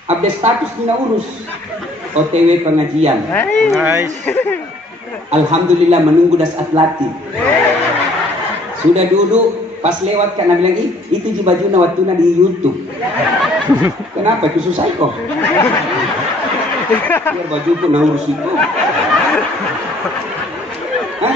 update status tidak urus. OTW pengajian. Nice. Alhamdulillah menunggu das atlatif. Sudah duduk Pas lewat kan bilang, Ih, itu di baju nawatuna di YouTube. Kenapa? Itu susah kok. Biar baju pun urus itu. Hah?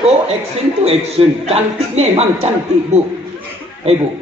Oh, action to action. Cantik memang cantik, Bu. Eh, Bu.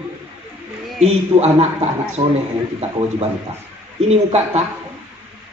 Itu anak tak anak soleh yang kita kewajiban tak. Ini muka tak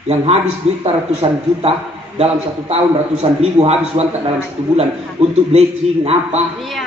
yang habis duit ratusan juta dalam satu tahun ratusan ribu habis uang tak dalam satu bulan untuk bleaching apa? Iya.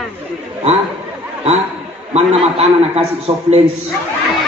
Hah? Hah? Mana mata anak kasih soft lens,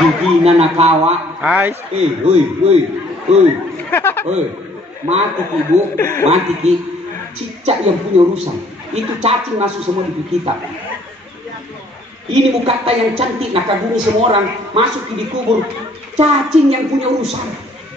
gigi nak kawa. Ais. Eh, woi, woi, woi, woi. Mati ki bu, mati ki. Cicak yang punya urusan. Itu cacing masuk semua di kita. Ini mukata yang cantik, nak kagumi semua orang. Masuk di kubur. Cacing yang punya urusan.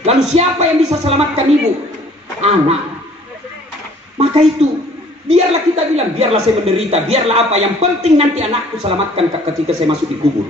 Lalu siapa yang bisa selamatkan ibu? Anak. Maka itu Biarlah kita bilang, biarlah saya menderita, biarlah apa. Yang penting nanti anakku selamatkan ketika saya masuk di kubur.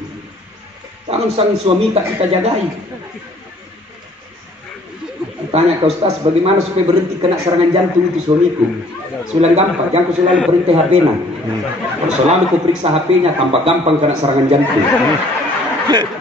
Jangan sang suami tak kita jagai. Tanya ke Ustaz, bagaimana supaya berhenti kena serangan jantung itu suamiku? Sudah gampang, jangan selalu berhenti HP-nya. Kalau selalu kau periksa HP-nya, tambah gampang kena serangan jantung.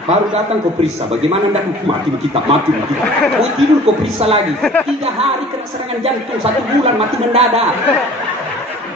Baru datang kau periksa, bagaimana anda mati kita, mati kita. Kau tidur kau periksa lagi. Tiga hari kena serangan jantung, satu bulan mati mendadak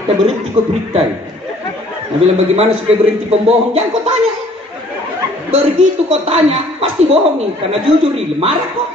kita berhenti kau berita. Nah bilang bagaimana supaya berhenti pembohong? Jangan kau tanya. Begitu kau tanya, pasti bohong nih. Karena jujur nih, marah kok.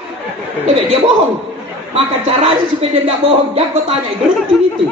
Dia, dia bohong. Maka caranya supaya dia nggak bohong, jangan kau tanya, berhenti itu.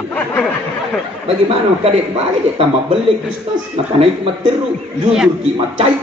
Bagaimana dia bagi dia tambah beli Kristus, maka naik mat teru, jujur ki mat cai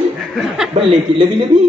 beli ki lebih-lebih.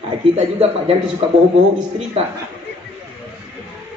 Nah, kita juga Pak jangan suka bohong-bohong istri Kak.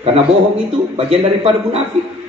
Karena bohong itu bagian daripada munafik.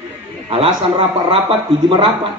Alasan rapat-rapat, gigi merapat.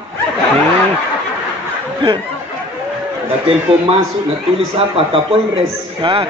Ada telepon masuk, nak tulis apa? Kapolres. Hah?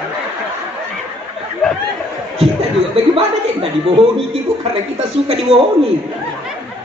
juga. Bagaimana tidak dibohongi ibu karena kita suka dibohongi.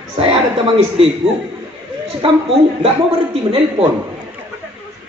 Saya ada teman SD ku, sekampung nggak mau berhenti menelpon.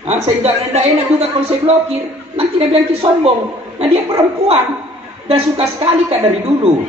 Nah, saya tidak enak juga kalau saya blokir. Nanti dia bilang sombong. Nah dia perempuan dan suka sekali kak dari dulu.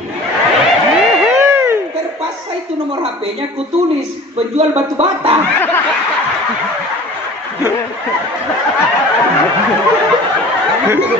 Terpaksa itu nomor HP-nya kutulis penjual batu bata.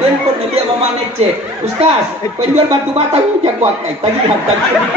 Handphone na dia mama nece. Ustaz, penjual batu bata hujan kuat kayak tagihan tagihan.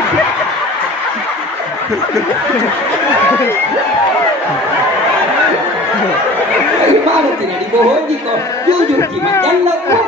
Gimana tidak dibohongi kok? Jujur kimat jangan kok.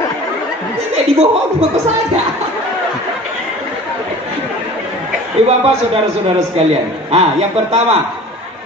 Tidak dibohongi kok saya. Ibu bapak saudara-saudara sekalian. Ah, yang pertama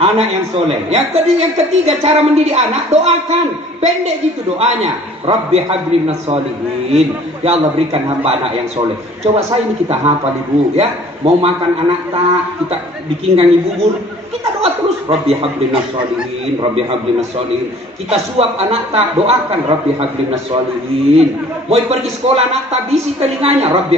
anak yang soleh. Yang ketiga, yang ketiga cara mendidik anak doakan. Pendek gitu doanya. Rabbi habli solihin. Ya Allah berikan hamba anak yang soleh. Coba saya ini kita hafal ibu ya. Mau makan anak tak kita bikinkan ibu bubur. Kita doa. Rabbi habli solihin. Rabbi habli solihin. Kita suap anak tak doakan. Rabbi habli solihin. Mau pergi sekolah anak tak bisi telinganya. Rabbi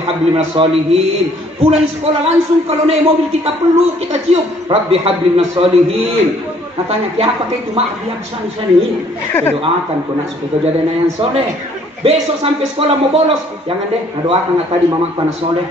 habli solihin. Pulang sekolah langsung kalau naik mobil kita peluk kita cium. Rabbi habli solihin. Katanya, siapa itu mak dia bisa ini. Doakan kau nak supaya jadi anak yang soleh. Besok sampai sekolah mau bolos, jangan deh. Nah, doakan nggak tadi mama panas soleh.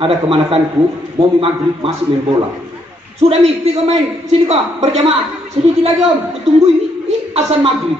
Ada kemanakanku, mau maghrib masuk main bola. Sudah mimpi kau main, sini kau berjamaah. Sedikit lagi om, tunggu ini, ini asal maghrib.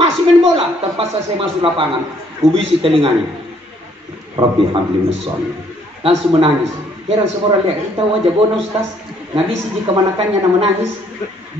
Masih main bola, terpaksa saya masuk lapangan. Kubisi telinganya. Rabbi habli Langsung menangis. Heran semua lihat, kita wajah bonus tas. Nabi si jika manakannya nama nangis,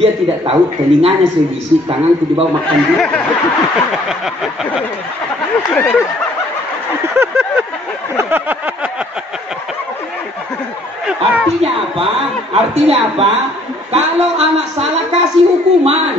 dia tidak tahu telinganya sebisi, tanganku di bawah makan dia. Artinya apa? Artinya apa? Kalau anak salah kasih hukuman.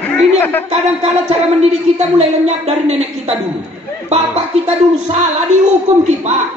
Ini kadang-kadang cara mendidik kita mulai lenyap dari nenek kita dulu. Bapak kita dulu salah dihukum kita.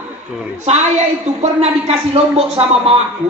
Saya itu pernah dikasih lombok sama mamaku.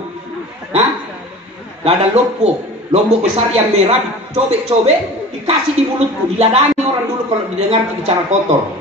Hah? Lada lopo, lombok besar yang merah dicobek-cobek, dikasih di mulutku, diladani orang dulu kalau didengar bicara kotor.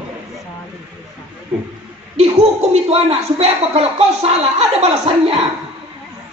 Dihukum itu anak supaya apa kalau kau salah ada balasannya.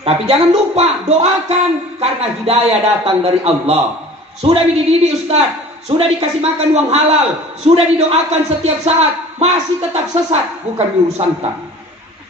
Tapi jangan lupa doakan karena hidayah datang dari Allah. Sudah dididik Ustaz, sudah dikasih makan uang halal, sudah didoakan setiap saat, masih tetap sesat, bukan urusan tak.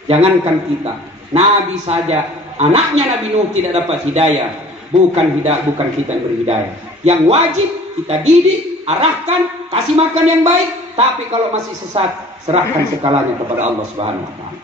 Jangankan kita, Nabi saja anaknya Nabi Nuh tidak dapat hidayah, bukan hidayah, bukan kita yang berhidayah. Yang wajib kita didik, arahkan, kasih makan yang baik, tapi kalau masih sesat, serahkan sekalanya kepada Allah Subhanahu wa taala.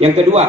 Yang kedua,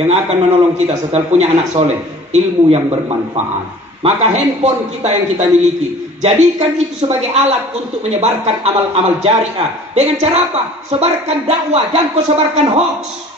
yang akan menolong kita setelah punya anak soleh, ilmu yang bermanfaat. Maka handphone kita yang kita miliki, jadikan itu sebagai alat untuk menyebarkan amal-amal jariah. Dengan cara apa? Sebarkan dakwah, jangan kau sebarkan hoax.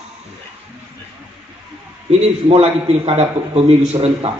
Ini mau lagi pilkada pemilu serentak.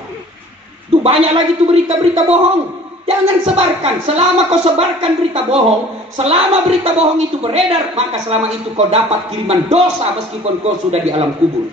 Tuh banyak lagi tuh berita-berita bohong. Jangan sebarkan. Selama kau sebarkan berita bohong, selama berita bohong itu beredar, maka selama itu kau dapat kiriman dosa meskipun kau sudah di alam kubur.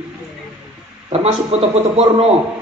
Termasuk foto-foto porno.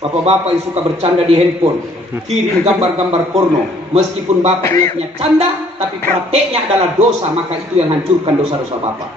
Bapak-bapak yang suka bercanda di handphone, kirim gambar-gambar porno. Meskipun bapak niatnya canda, tapi prakteknya adalah dosa, maka itu yang hancurkan dosa-dosa bapak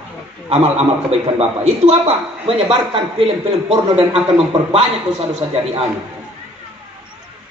amal-amal kebaikan Bapak. Itu apa? Menyebarkan film-film porno dan akan memperbanyak dosa-dosa jariah.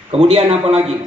Kemudian apa lagi?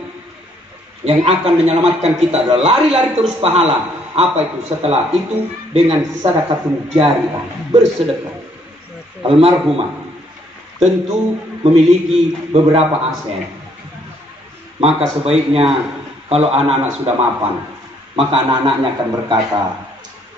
Yang akan menyelamatkan kita adalah lari-lari terus pahala. Apa itu? Setelah itu dengan sedekatun jariah, bersedekah. Almarhumah tentu memiliki beberapa aset. Maka sebaiknya kalau anak-anak sudah mapan, maka anak-anaknya akan berkata,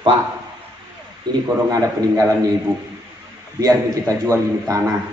Pak, ini kalau ada peninggalannya ibu biar kita jual ini tanah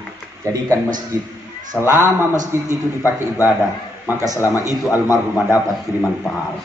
jadikan masjid selama masjid itu dipakai ibadah maka selama itu almarhumah dapat kiriman pahala.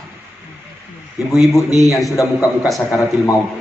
Ibu-ibu nih yang sudah muka-muka sakaratil maut.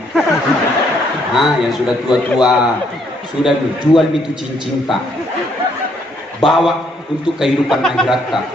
Nah yang sudah tua-tua sudah dijual itu cincin tak bawa untuk kehidupan akhirat tak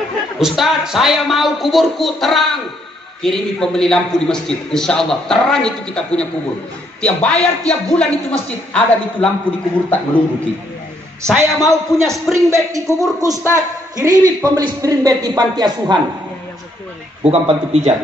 Ustaz saya mau kuburku terang. Kirimi pembeli lampu di masjid. Insya Allah terang itu kita punya kubur. Tiap bayar tiap bulan itu masjid. Ada itu lampu di kubur tak menunggu kita saya mau punya spring bed di kubur Ustaz. Kirimi pembeli spring bed di panti asuhan. Bukan panti pijat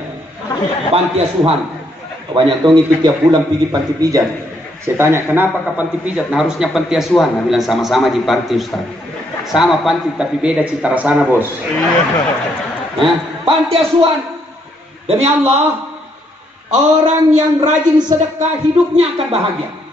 panti asuhan. Banyak tong ikut tiap bulan pergi panti pijat saya tanya kenapa ke panti pijat nah harusnya panti asuhan. Nah bilang sama-sama di panti Ustaz. Sama panti tapi beda cita rasana bos. Nah, panti asuhan. Demi Allah orang yang rajin sedekah hidupnya akan bahagia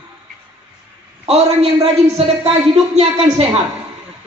orang yang rajin sedekah hidupnya akan sehat.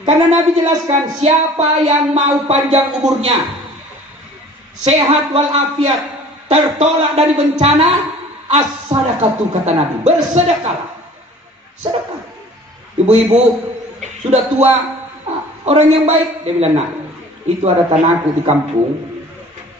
Karena Nabi jelaskan siapa yang mau panjang umurnya sehat walafiat tertolak dari bencana as-sadaqatu kata Nabi. Bersedekahlah. Sedekah. Ibu-ibu sudah tua ah, orang yang baik dia bilang nah itu ada tanahku di kampung.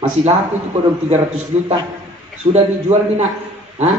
Masih laku itu kodong 300 juta. Sudah dijual minat Hah?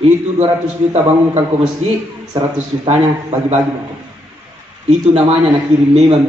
Itu 200 juta bangunkan ke masjid 100 jutanya bagi-bagi itu namanya nak kirim memang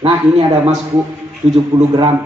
nah ini ada emasku 70 gram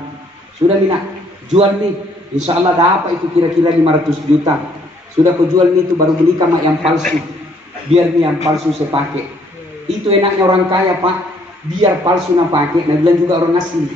sudah minat jual nih Insya Allah dapat itu kira-kira 500 juta. Sudah kau jual itu baru beli kamar yang palsu. Biar nih yang palsu saya pakai. Itu enaknya orang kaya pak. Biar palsu nak pakai. Nah bilang juga orang asli.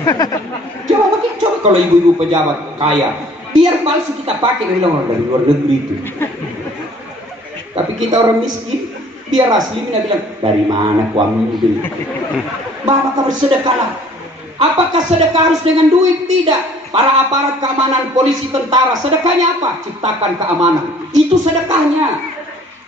coba pakai, coba kalau ibu-ibu pejabat kaya. Biar palsu kita pakai. Bilang orang dari luar negeri itu. Tapi kita orang miskin. Biar asli mina bilang dari mana kau ambil? Bapak bersedekahlah. Apakah sedekah harus dengan duit? Tidak. Para aparat keamanan, polisi, tentara, sedekahnya apa? Ciptakan keamanan. Itu sedekahnya.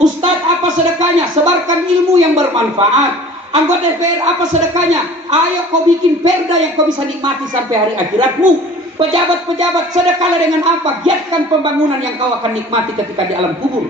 Ustadz apa sedekahnya? Sebarkan ilmu yang bermanfaat. Anggota DPR apa sedekahnya? Ayo kau bikin perda yang kau bisa nikmati sampai hari akhiratmu. Pejabat-pejabat sedekahlah dengan apa? Giatkan pembangunan yang kau akan nikmati ketika di alam kubur.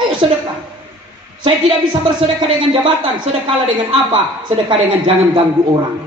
Ayo sedekah. Saya tidak bisa bersedekah dengan jabatan. Sedekahlah dengan apa? Sedekah dengan jangan ganggu orang.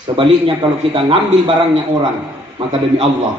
Sebaliknya kalau kita ngambil barangnya orang, maka demi Allah,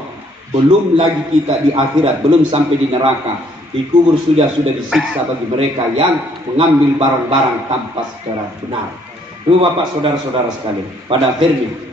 belum lagi kita di akhirat, belum sampai di neraka, di kubur sudah sudah disiksa bagi mereka yang mengambil barang-barang tanpa secara benar. Ibu bapak saudara-saudara sekalian, pada akhirnya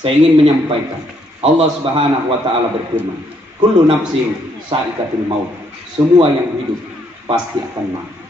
saya ingin menyampaikan Allah Subhanahu wa taala berfirman, "Kullu nafsin sa'ikatul maut." Semua yang hidup pasti akan mati.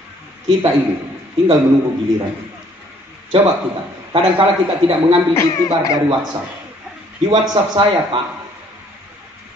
Kita ini tinggal menunggu giliran. Coba kita Kadang-kala kita tidak mengambil itibar dari WhatsApp. Di WhatsApp saya, Pak,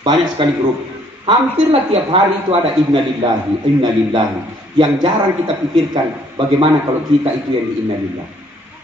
banyak sekali grup. Hampirlah tiap hari itu ada innalillahi, innalillahi. Yang jarang kita pikirkan bagaimana kalau kita itu yang di innalillah.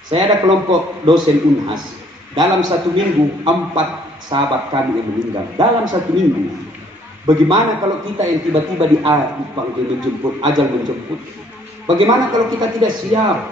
Saya ada kelompok dosen Unhas. Dalam satu minggu, empat sahabat kami yang meninggal. Dalam satu minggu. Bagaimana kalau kita yang tiba-tiba di dipanggil menjemput, ajal menjemput. Bagaimana kalau kita tidak siap?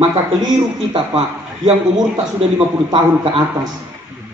Maka keliru kita Pak, yang umur tak sudah 50 tahun ke atas.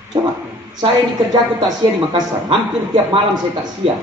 Coba, saya ini kerja aku sia di Makassar, hampir tiap malam saya tak sia.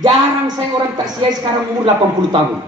Jarang saya orang tak sia sekarang umur 80 tahun.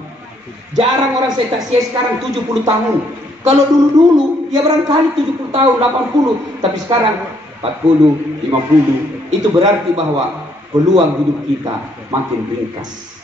Jarang orang saya tak sia sekarang 70 tahun. Kalau dulu-dulu ya barangkali 70 tahun, 80, tapi sekarang 40, 50. Itu berarti bahwa peluang hidup kita makin ringkas.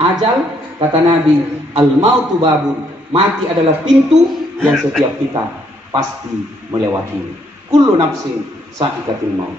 Ajal kata Nabi, al-mautu babun Mati adalah pintu yang setiap kita pasti melewati. Kullu nafsin sa'ikatul maut.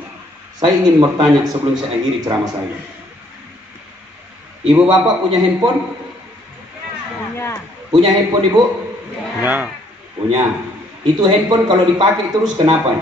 Saya ingin bertanya sebelum saya akhiri ceramah saya. Ibu bapak punya handphone? Punya. Punya handphone ibu? Punya. Punya. Itu handphone kalau dipakai terus kenapa?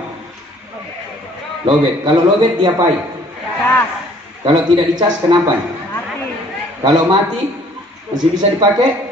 Lobet. Kalau lobet diapain? Cas. Kalau tidak dicas kenapa? Mati. Kalau mati masih bisa dipakai?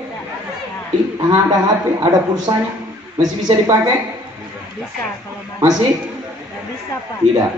ada HP, ada pulsanya, masih bisa dipakai? Bisa kalau mau. Masih? Tidak bisa pak. Tidak.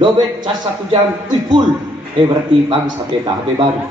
Lobet cas satu jam, full. Eh berarti bagus HP HP baru.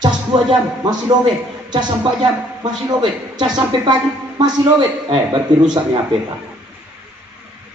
Cas dua jam, masih lobet. Cas empat jam, masih lobet. Cas sampai pagi, masih lobet. Eh berarti rusak HP tak.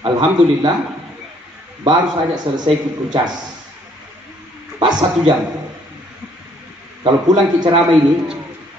Alhamdulillah, baru saja selesai kita cas. Pas satu jam. Kalau pulang ke ceramah ini,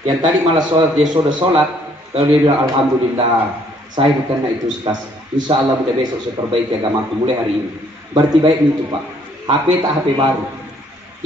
yang tadi malah sholat, dia sudah sholat. Kalau dia bilang, Alhamdulillah, saya bukan itu sekas. Insya Allah mulai besok saya perbaiki agamaku mulai hari ini. Berarti baik itu Pak. HP tak HP baru.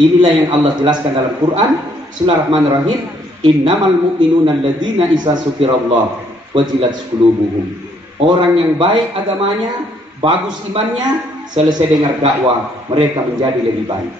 Inilah yang Allah jelaskan dalam Quran. Bismillahirrahmanirrahim. Innamal mu'minuna alladzina isa sukirallah wajilat qulubuhum. Orang yang baik agamanya, bagus imannya, selesai dengar dakwah, mereka menjadi lebih baik.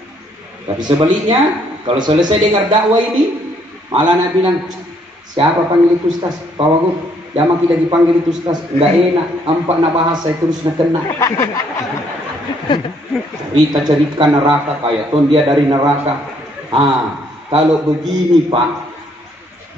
Tapi sebaliknya, kalau selesai dengar dakwah ini, Malah nak bilang, siapa panggil itu Ustaz? Pawagu, jangan kita dipanggil itu Ustaz. Enggak enak, empat nak bahasa terus nak kena. Cerita cerita neraka kayak ton dia dari neraka. Ah, kalau begini Pak,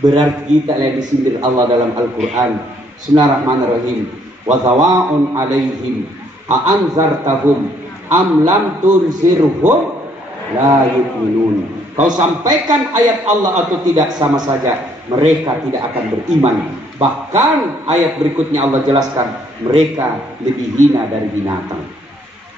berarti kita yang disindir Allah dalam Al-Quran. Bismillahirrahmanirrahim. Wa tawa'un alaihim a'anzartahum am lam tunzirhum la yu'minun. Kau sampaikan ayat Allah atau tidak sama saja mereka tidak akan beriman. Bahkan ayat berikutnya Allah jelaskan mereka lebih hina dari binatang.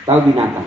Tahu binatang?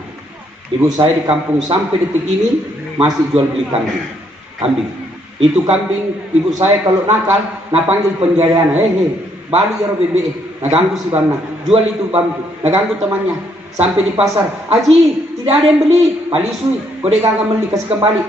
Ibu saya di kampung sampai detik ini masih jual beli kambing. Kambing. Itu kambing ibu saya kalau nakal, nah panggil penjayaan, hehe, balik ya bebe, nah ganggu si bana, jual itu bambu, nah ganggu temannya, sampai di pasar, Aji tidak ada yang beli, palisui, kode kagak beli kasih kembali,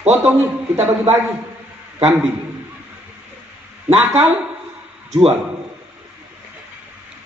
Potong nih, kita bagi-bagi. Kambing. Nakal, jual.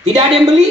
Tidak ada yang beli,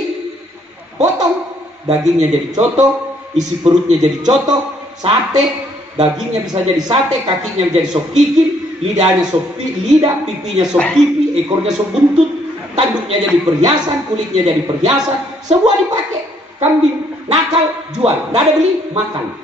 potong. Dagingnya jadi coto, isi perutnya jadi coto, sate, dagingnya bisa jadi sate, kakinya jadi sop kikil, lidahnya sop lidah, pipinya sop pipi, ekornya sop buntut, tanduknya jadi perhiasan, kulitnya jadi perhiasan, semua dipakai. Kambing, nakal, jual. Tidak ada beli, makan.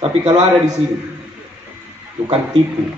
Tapi kalau ada di sini, bukan tipu,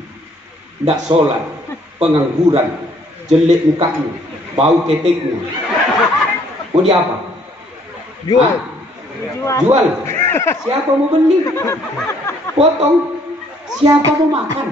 tidak sholat, pengangguran, jelek mukanya, bau keteknya. Mau di apa? Jual. Jual. Jual. Siapa mau beli? Potong. Siapa mau makan?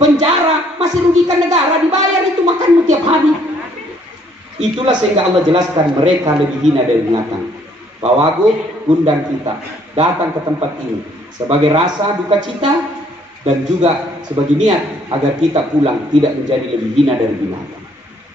Penjara masih rugikan negara dibayar itu makan tiap hari. Itulah sehingga Allah jelaskan mereka lebih hina dari binatang. Pak Wagub undang kita datang ke tempat ini sebagai rasa duka cita dan juga sebagai niat agar kita pulang tidak menjadi lebih hina dari binatang.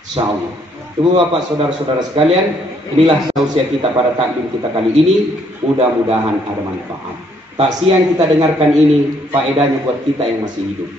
Insyaallah. Ibu bapak saudara-saudara sekalian, inilah tausiah kita pada taklim kita kali ini. Mudah-mudahan ada manfaat. Taksiah yang kita dengarkan ini faedahnya buat kita yang masih hidup.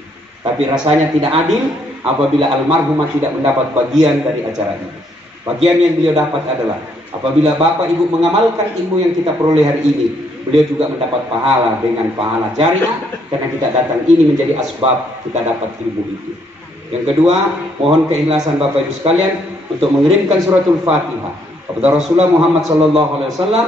Tapi rasanya tidak adil apabila almarhumah tidak mendapat bagian dari acara ini. Bagian yang beliau dapat adalah apabila bapak ibu mengamalkan ilmu yang kita peroleh hari ini, beliau juga mendapat pahala dengan pahala jariah karena kita datang ini menjadi asbab kita dapat ilmu itu. Yang kedua, mohon keikhlasan Bapak Ibu sekalian untuk mengirimkan suratul Fatihah kepada Rasulullah Muhammad sallallahu alaihi wasallam,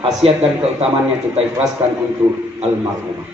khasiat dan keutamaannya kita ikhlaskan untuk almarhumah.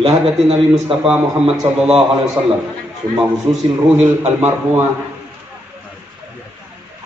Ila hadati Nabi Mustafa Muhammad sallallahu alaihi wasallam, summa khususil ruhil almarhumah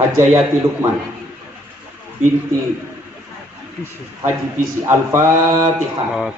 Hajayati Lukman binti Haji Bisi Al-Fatihah.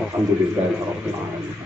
Alhamdulillah Alhamdulillah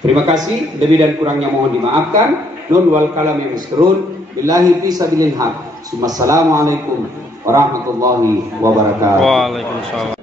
Terima kasih, lebih dan kurangnya mohon dimaafkan. Nun wal kalam yang misrun. Billahi fi sabilil haq. Assalamualaikum warahmatullahi wabarakatuh. Waalaikumsalam.